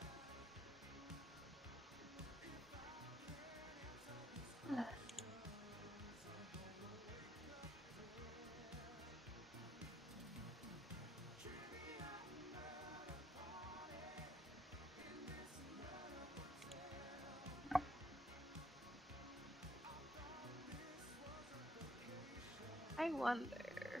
I wonder.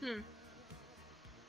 Hmm.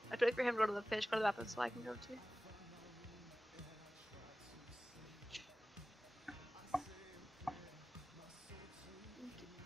I have to wait for him to go to the fish, go to the bathroom so I can go too.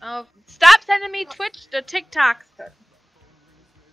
Oh, stop sending me Twitch the TikToks. Go to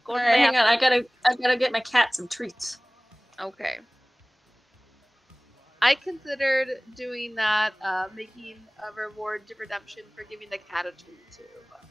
the Alright, hang on. I gotta, I gotta get my cat some treats. Okay. I considered doing that, uh, making a reward to redemption for giving the cat a treat too. But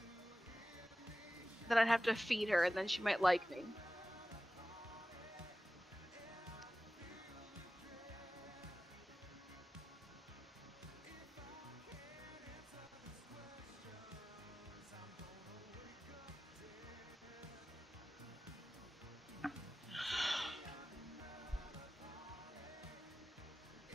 then I'd have to feed her, and then she might like me.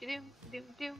Do, do, do, do, do.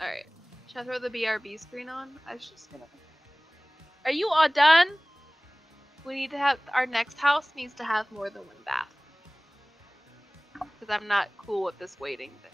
Alright. Should I throw the BRB screen on? I was just gonna. Are you all done? We need to have. Our next house needs to have more than one bath. Because I'm not cool with this waiting thing.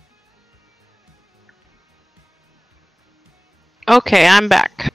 Okay, I'm back.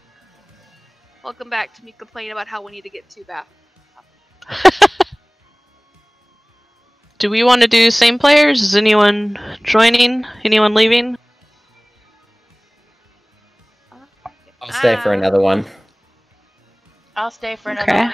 Welcome back to me complaining about how we need to get two baths. Do we want to do same players? Is anyone joining? Anyone leaving? I'll stay for Ah. another one. I'll stay for another Okay. one.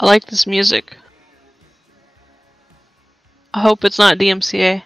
I like this music. I hope it's not DMCA.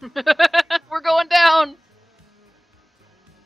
We're going down.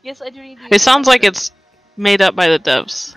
Yes, I do need. to It sounds like it's made up by the devs.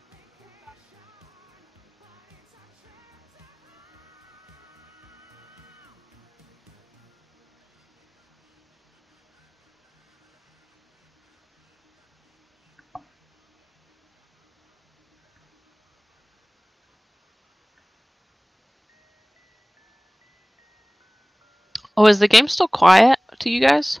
Oh, is the game still quiet to you guys?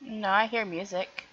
No, I hear music.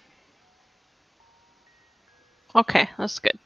Okay, that's good.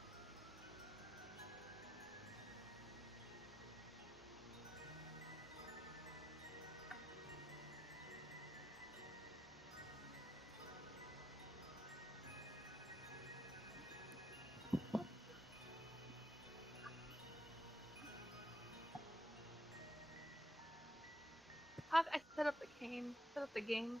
How I set up the game? Set up the game.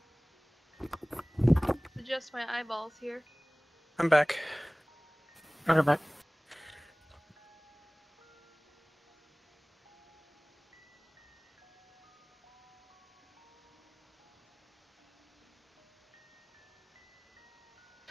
Adjust my eyeballs here. I'm back. Okay, back.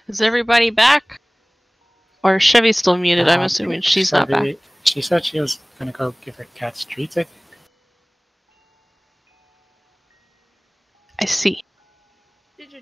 Is everybody back? Or is Chevy still muted? I'm Uh, assuming she's not back. She said she was gonna go give her cats treats, I think. I see. Does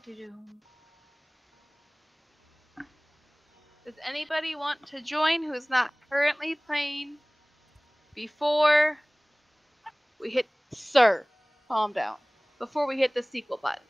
anybody want to join who is not currently playing before we hit Sir? Calm down. Before we hit the sequel button.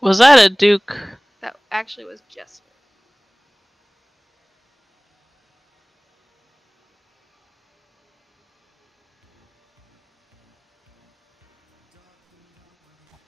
Was that a Duke? That actually was just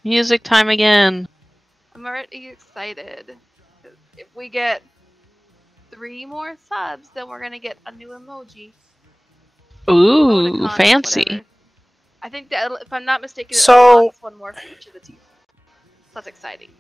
Music time again. I'm already excited. If we get three more subs, then we're gonna get a new emoji. Ooh, Emoticon, fancy. whatever. I think that if I'm not mistaken, So- so unlocks one more for each of the teams. That's exciting.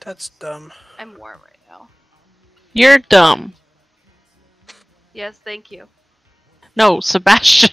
That's dumb. I'm warm right now. You're dumb. Yes, thank you. No, Sebastian.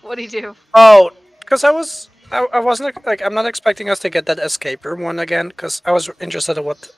What do you do? Oh, because I was, I, I wasn't like, I'm not expecting us to get that escape room one again, because I was interested in what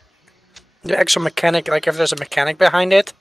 the actual mechanic, like if there's a mechanic behind it.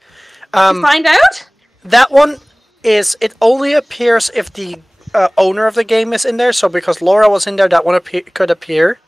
Um, Find out? that one is it only appears if the uh, owner of the game is in there. So because Laura was in there, that one appear- could appear.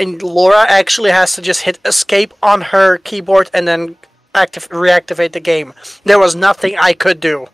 And Laura actually has to just hit escape on her keyboard and then active reactivate the game. There was nothing I could do.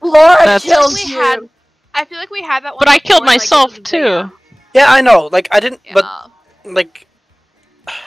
Laura That's- killed We you. had, I feel like we had that one. But I killed before, like, myself too. bigger. Yeah, I know. Like I didn't, Yeah. but like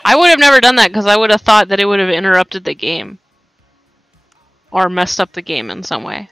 I would have never done that because I would have thought that it would have interrupted the game. Or messed up the game in some way.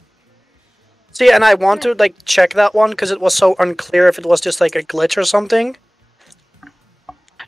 see, and I want to like check that one because it was so unclear if it was just like a glitch or something.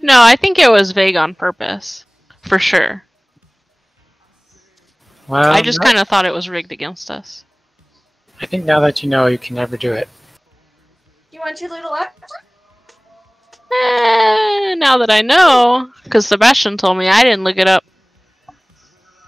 No, I think it was vague on purpose. For sure. Well, I just kind of thought it was rigged against us. I think now that you know, you can never do it. You want your little extra? Eh, now that I know, because Sebastian told me I didn't look it up.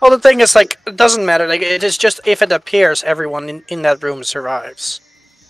Well, the thing is, like, it doesn't matter. Like, it is just if it appears, everyone in, in that room survives.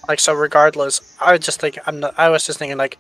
Like, so regardless, I was just think I'm not. I was just thinking like,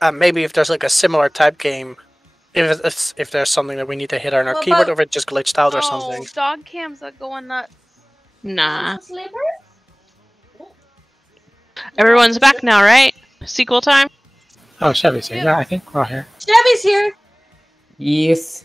uh, maybe if there's like a similar type game, if it's, if there's something that we need to hit on our Well, keyboard, but- or if it just glitched out or oh, something. dog cams are going nuts. Nah. Sleeper? Everyone's back now, right? Sequel time? Oh, Chevy's here. Yeah, I think we're all here. Chevy's here. Yes.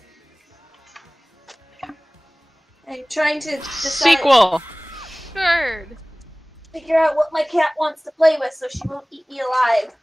I'm trying to decide, Sequel! Third! figure out what my cat wants to play with so she won't eat me alive.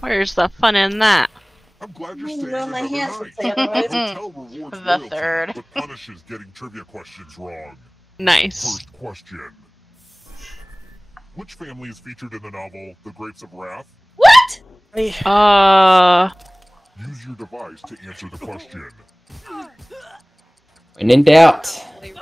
Where's the fun in that? I'm glad you're I staying know my another hands night. say otherwise. Hotel rewards The third. But punishes getting trivia questions wrong. Nice. First question. Which family is featured in the novel The Grapes of Wrath? What? Hey, Uh, Use your device to answer the question. When in doubt. In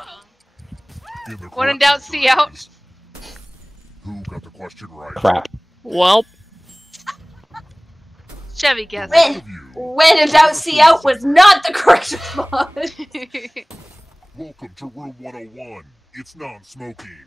When in doubt, see out. Who got the question right? Crap. Well, Chevy guessed. When, when in doubt, see out was not the correct response. Welcome to room 101. It's non-smoking.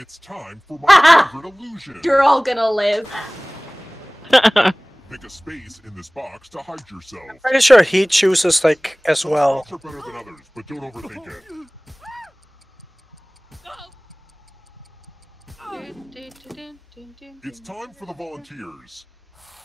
It's time for my favorite illusion. You're all gonna live. Pick a space in this box to hide yourself. Pretty sure he chooses like as Some well. are better than others, but don't overthink it. It's time for the volunteers.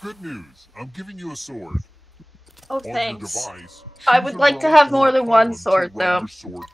Good news. I'm giving you a sword. Oh, On thanks. device, I would like to have more than one sword, though. sword.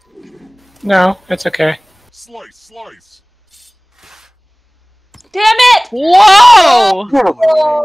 No, it's okay. Slice, slice. Damn it! whoa!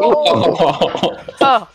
Oh. oh.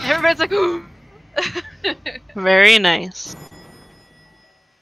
Everybody's like, Very nice.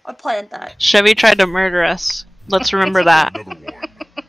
I planned that. Chevy tried to murder us. Let's remember that.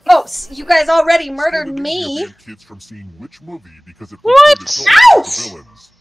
Oh, s- you guys already murdered me. kids from seeing which movie because it What? portrayed adults as the villains.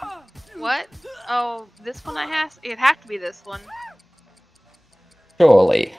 Ah. What? Oh, this one I has. It had to be this one. Surely.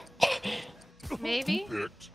Maybe? Picked.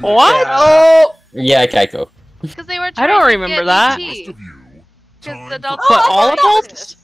What? Oh, Yeah, Kaiko. Because they were. I don't remember that. ET. Of you. Because the adults. But all I thought adults?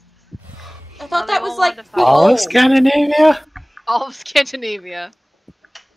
I thought that was like wanted to too fight. All of. Scandinavia? All of Scandinavia.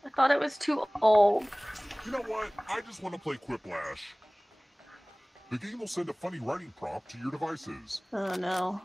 I thought it was too old. You know what? I just want to play Quiplash. The game will send a funny writing prompt to your devices. Oh no.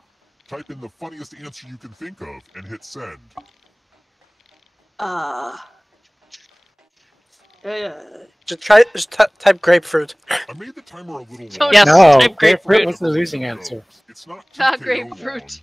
Type in the funniest answer you can think of and hit send. Uh. Uh, Just try just ty- type grapefruit. I made the timer a little Don't- long. Yes, no, type grapefruit grapefruit. was the losing answer. It's not Not grapefruit.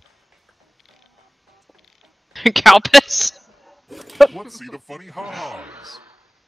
Cow Let's see the funny ha-has.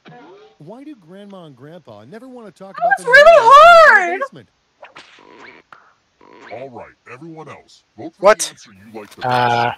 Why do Grandma and Grandpa never want to talk That about was the really noise in hard! basement? All right, everyone else, vote for What? the answer you like the best. Uh,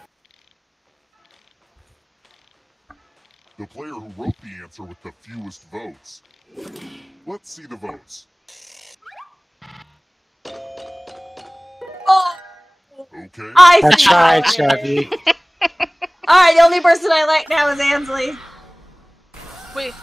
The player who wrote the answer with the fewest votes. Let's see the votes. oh, Okay. I I tried, Chevy. Alright, the only person I like now is Ansley. Wait.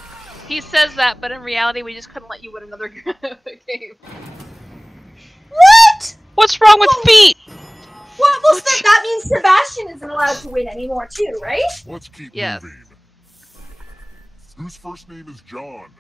He says that, but in reality, we just couldn't let you win another game. What? What's wrong with feet? What? Well, so that means Sebastian isn't allowed to win anymore, too, right? Let's keep Yes. moving. Whose first name is John?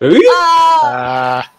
Who? Uh,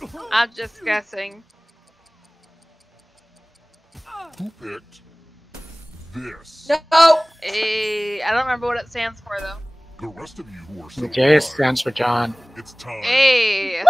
Uh, I'm just guessing. Who picked this? no. Hey, I don't remember what it stands for though. The rest of you who are the still J alive, stands for John. it's time. Hey.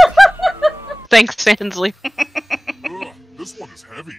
Thanks, Sansley. Ugh, this one is heavy.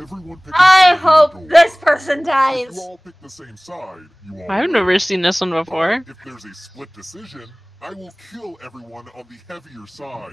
Everyone pick a I side hope door. this person If dies. you all pick the same side, you all I've win. never seen this one before. But if there's a split decision, I will kill everyone on the heavier side.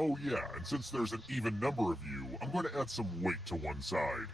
Oh yeah, and since there's an even number of you, I'm going to add some weight to one side.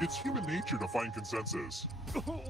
It's human nature to find consensus.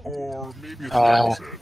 Or maybe it's the Uh. opposite.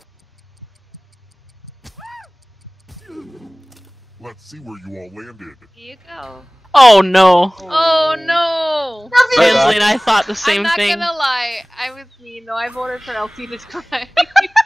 Let's see where you all landed. Here you go. Oh no. Oh no! Nothing. Sansley and I thought the same thing. I'm not thing. gonna lie. I was mean though. I voted for LT to cry.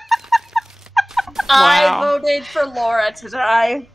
I Wow. voted for Laura to die.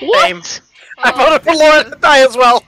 What? I Oh, voted for Laura to die as well.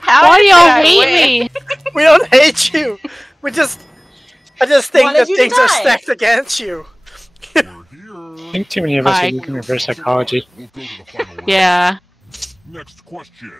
How Why do did y'all I hate me? we don't hate you. We just, I just think Wanted that you to things are die. stacked against you. I think too many of us Hi. are using reverse psychology. We'll go to the final round. Yeah. Next question.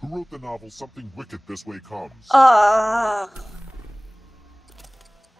Who wrote the novel Something Wicked This Way Comes? Uh.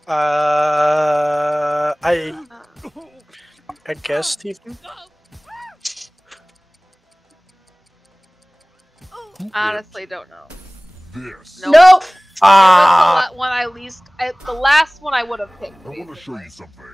Uh, I, I guess Stephen. Honestly, don't know. This. Nope. Nope. Ah, was the one I least. I, the last one I would have picked. I want to show you something.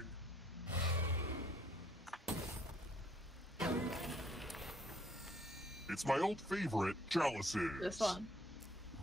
It's my old favorite, chalices. This one.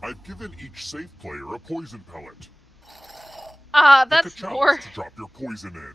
I've given each safe player a poison pellet. Ah, Pick a that's chalice more. drop your poison in.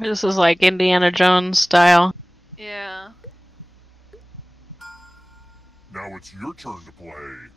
This is like Indiana Jones style. Yeah. Now it's your turn to play.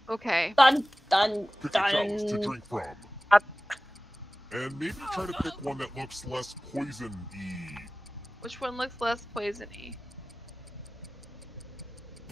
Okay. Dun dun Pick a chalice to drink from. Uh, And maybe try to pick one that looks less poison-y. Which one looks less poisony?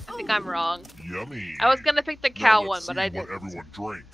I think I'm wrong. Yummy. I was gonna pick the cow one, let's but see I didn't. everyone drank.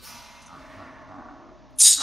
No one?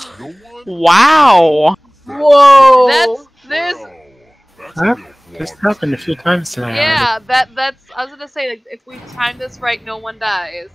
Wow. Whoa! That's there's Wow, that's Huh? a real This happened a few times tonight. yeah. That that's. I was gonna say like if we time this right, no one dies.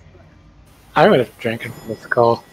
I would have drank it with skull.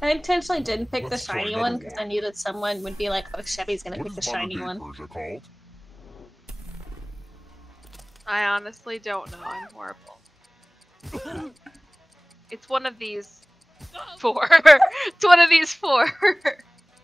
I intentionally didn't pick the Let's try shiny one because. I knew that someone would be like, "Oh, Chevy's gonna What pick the shiny modern-day one." Persia? I honestly don't know. I'm horrible. it's one of these four. it's one of these four.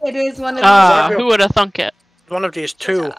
It is one of these. Ah, who would have thunk it? One of these two.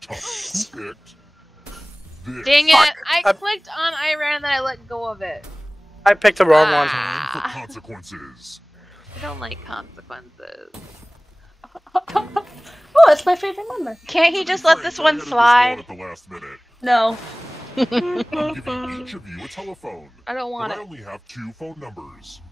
Tough picked. This. Dang it! Fuck. I I- clicked on Iran and then I let go of it. I picked the wrong one. Ah. Time for consequences. I don't like consequences. oh, that's my favorite number. Can't he just let this one slide? at the last minute. No. I'm giving each of you a telephone. I don't want but I only have two phone numbers.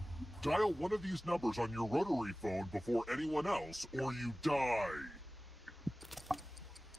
Dial one of these numbers on your rotary phone before anyone else, or you die.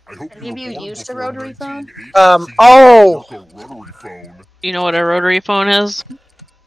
I hope Have you were you used a rotary phone? 1980, Um, oh! can work a rotary phone. You know what a rotary phone is?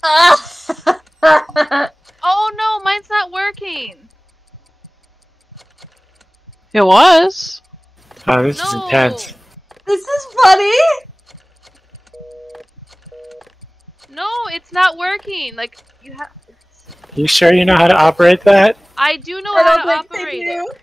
Oh no, mine's not working. It was. Oh, this is intense. this is funny. No, it's not working. Like you have. You sure you know how to operate that? I do know I how don't to think they operate do. it,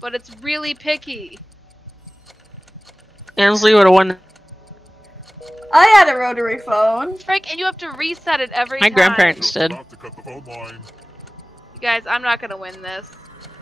but it's really picky. Ansley would have won. I had a rotary phone. Frank, and you have to reset it every My time. grandparents did. about to cut the phone line. You guys, I'm not gonna win this.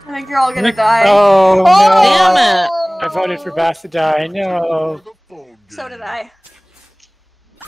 I think you're all gonna die. Oh, oh Damn it. no. I voted for Bass to die. No. For the phone So did. I.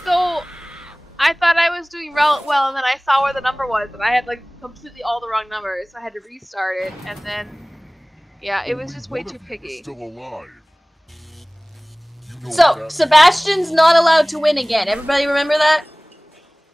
So, I thought I was doing rel- well, and then I saw where the number was, and I had like completely all the wrong numbers. So I had to restart it, and then, yeah, it was just way too of you is picky. Still alive. You know So Sebastian's not allowed to win again. Everybody remember that?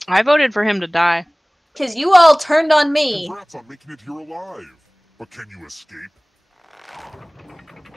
I voted for him to die. Cause you all turned on me. Congrats on making it here alive. But can you escape?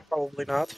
Probably not.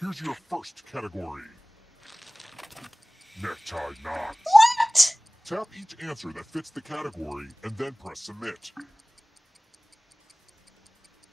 Here's your first category. Necktie knots. What? Tap each answer that fits the category and then press submit.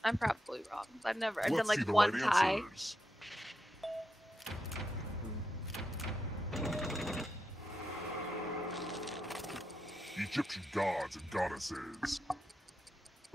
I'm probably wrong. I've never. I've Let's done like one right tie. answers. Egyptian gods and goddesses.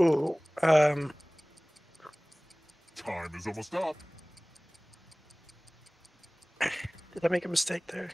Ooh. Um. Time is almost up. Did I make a mistake there?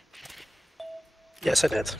Yes, I did.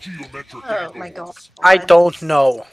Geometric Oh my god. I don't know.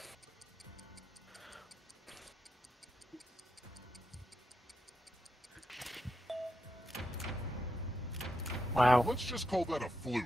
Wow. Let's just call that a fluke.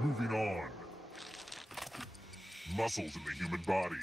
Moving on. Muscles in the human body.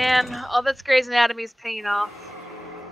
Man, all this Grey's Anatomy is paying off.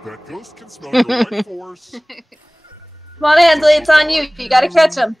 That ghost can smell your life force. Come on, Ansley, it's on you. You gotta catch him.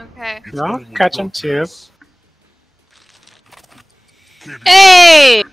Okay. It's No, only catch 'em too. Hey!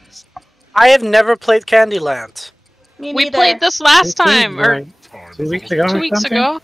I have never played Candyland. Me We neither. played this last time, or two weeks ago two weeks ago.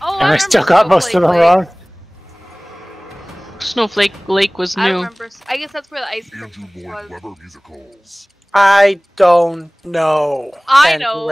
Oh, And I, I still got most of them wrong. Snowflake Lake was new. I remember. I guess that's where the ice cream was. Musicals. I don't know. I ben know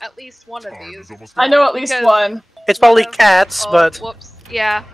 at least one of these. I know at least because one. It's probably Cats, oh, but whoops, yeah,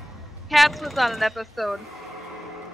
Cats was on an episode.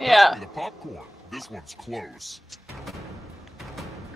Yeah. The popcorn. This one's close.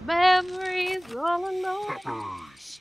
Memories all alone. Peppers.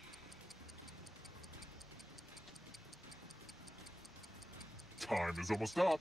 Time is almost up.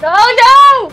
No, no!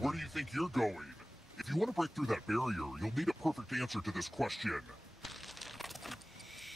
Where do you think you're going? If you want to break through that barrier, you'll need a perfect answer to this question.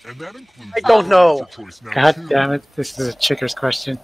And that includes I don't know. answer choice now God too. damn it, this is a chicker's question.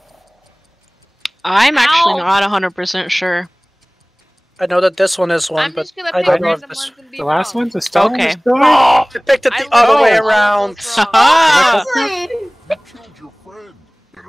I'm actually Ow. not 100% sure. I know that this one is one, I'm but I don't know if this. ones and be The last wrong. one's a stone Okay. Oh, I picked it I the other way around.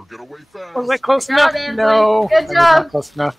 get away fast. Was that close Good enough? job, No. Good that not job. close enough.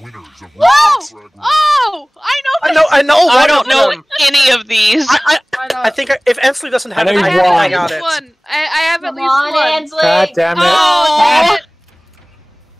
Winners of Whoa! Oh! I know I know, I know. I don't know any of these. I, I, I think I- if Ansley doesn't have I it, I, I have won. I got it. one. I, I have at Come least on, one. Ansley. God damn it. Oh!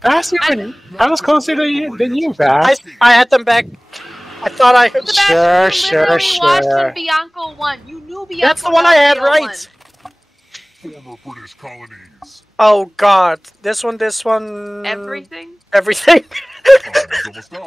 Bass, you were- I was closer to you than you, I, Bass. I had them back. I thought I. Sebastian, Sure, sure, sure. Bianca won. You knew Bianca That's the one I had Del Rio right. Former British colonies. Oh God, this one, this one. Everything. everything. Almost. I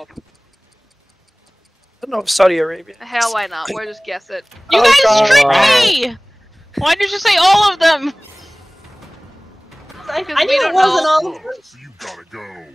don't know if Saudi Arabia. Hell, why not? We'll just guess it. You Oh, guys God. tricked me! Why did you say all of them? I, I knew it wasn't know. all of them. So you gotta go.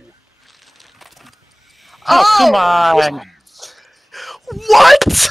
Oh, come on. Please. What?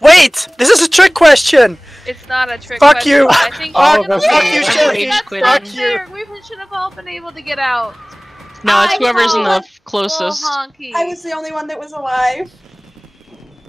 Wait, this is a trick question. It's not a trick. Fuck question. you. I think All you of Fuck you, I Shelly. think that's Quitting. not Fuck you. We should have all been able to get out. No, it's I whoever's in the closest. Little honky. I was the only one that was alive.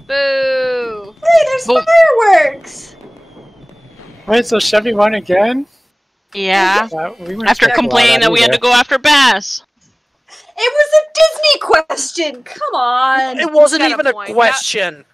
Boo. Hey, there's Well- fireworks! Wait, so Chevy won again? Yeah. Uh, we After complaining that we had to go after Bass. It was a Disney question! Come on! It wasn't got a even a question. That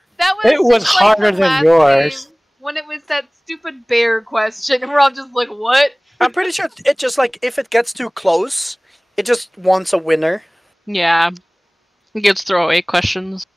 was It was like harder than yours. When it was that stupid bear question, and we're all just like, what? I'm pretty sure it just like if it gets too close, it just wants a winner. Yeah. It gets throwaway questions.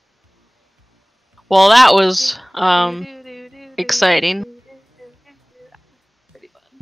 Well, that was, um, exciting.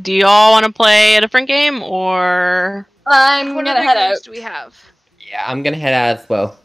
Do y'all want to play a different game or? I'm What gonna head out. do we have? Yeah, I'm gonna head out as well.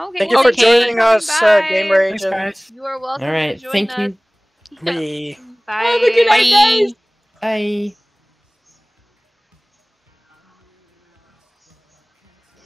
Okay. Thank you well, for joining us, uh, by. Game Thanks, Rage. guys. You are welcome. All right, to join thank us. you. We. Bye. Have a good night, Bye. guys. Bye.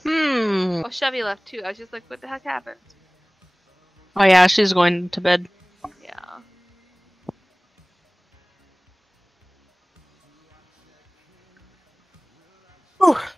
Hmm. Oh, Chevy left too. I was just like, what the heck happened? Oh yeah, she's going to bed. Yeah.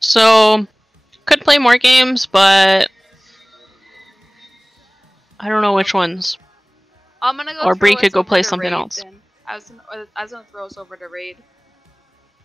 So, could play more games, but I don't know which ones. I'm gonna go. Or Bri could go play something Raid else. then. I was gonna, I was gonna throw us over to raid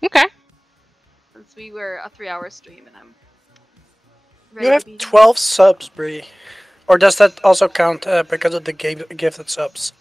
Okay. since we were a three-hour stream and I'm. You ready to have be done. 12 subs, Bri. Or does that also count uh, because of the game gifted subs?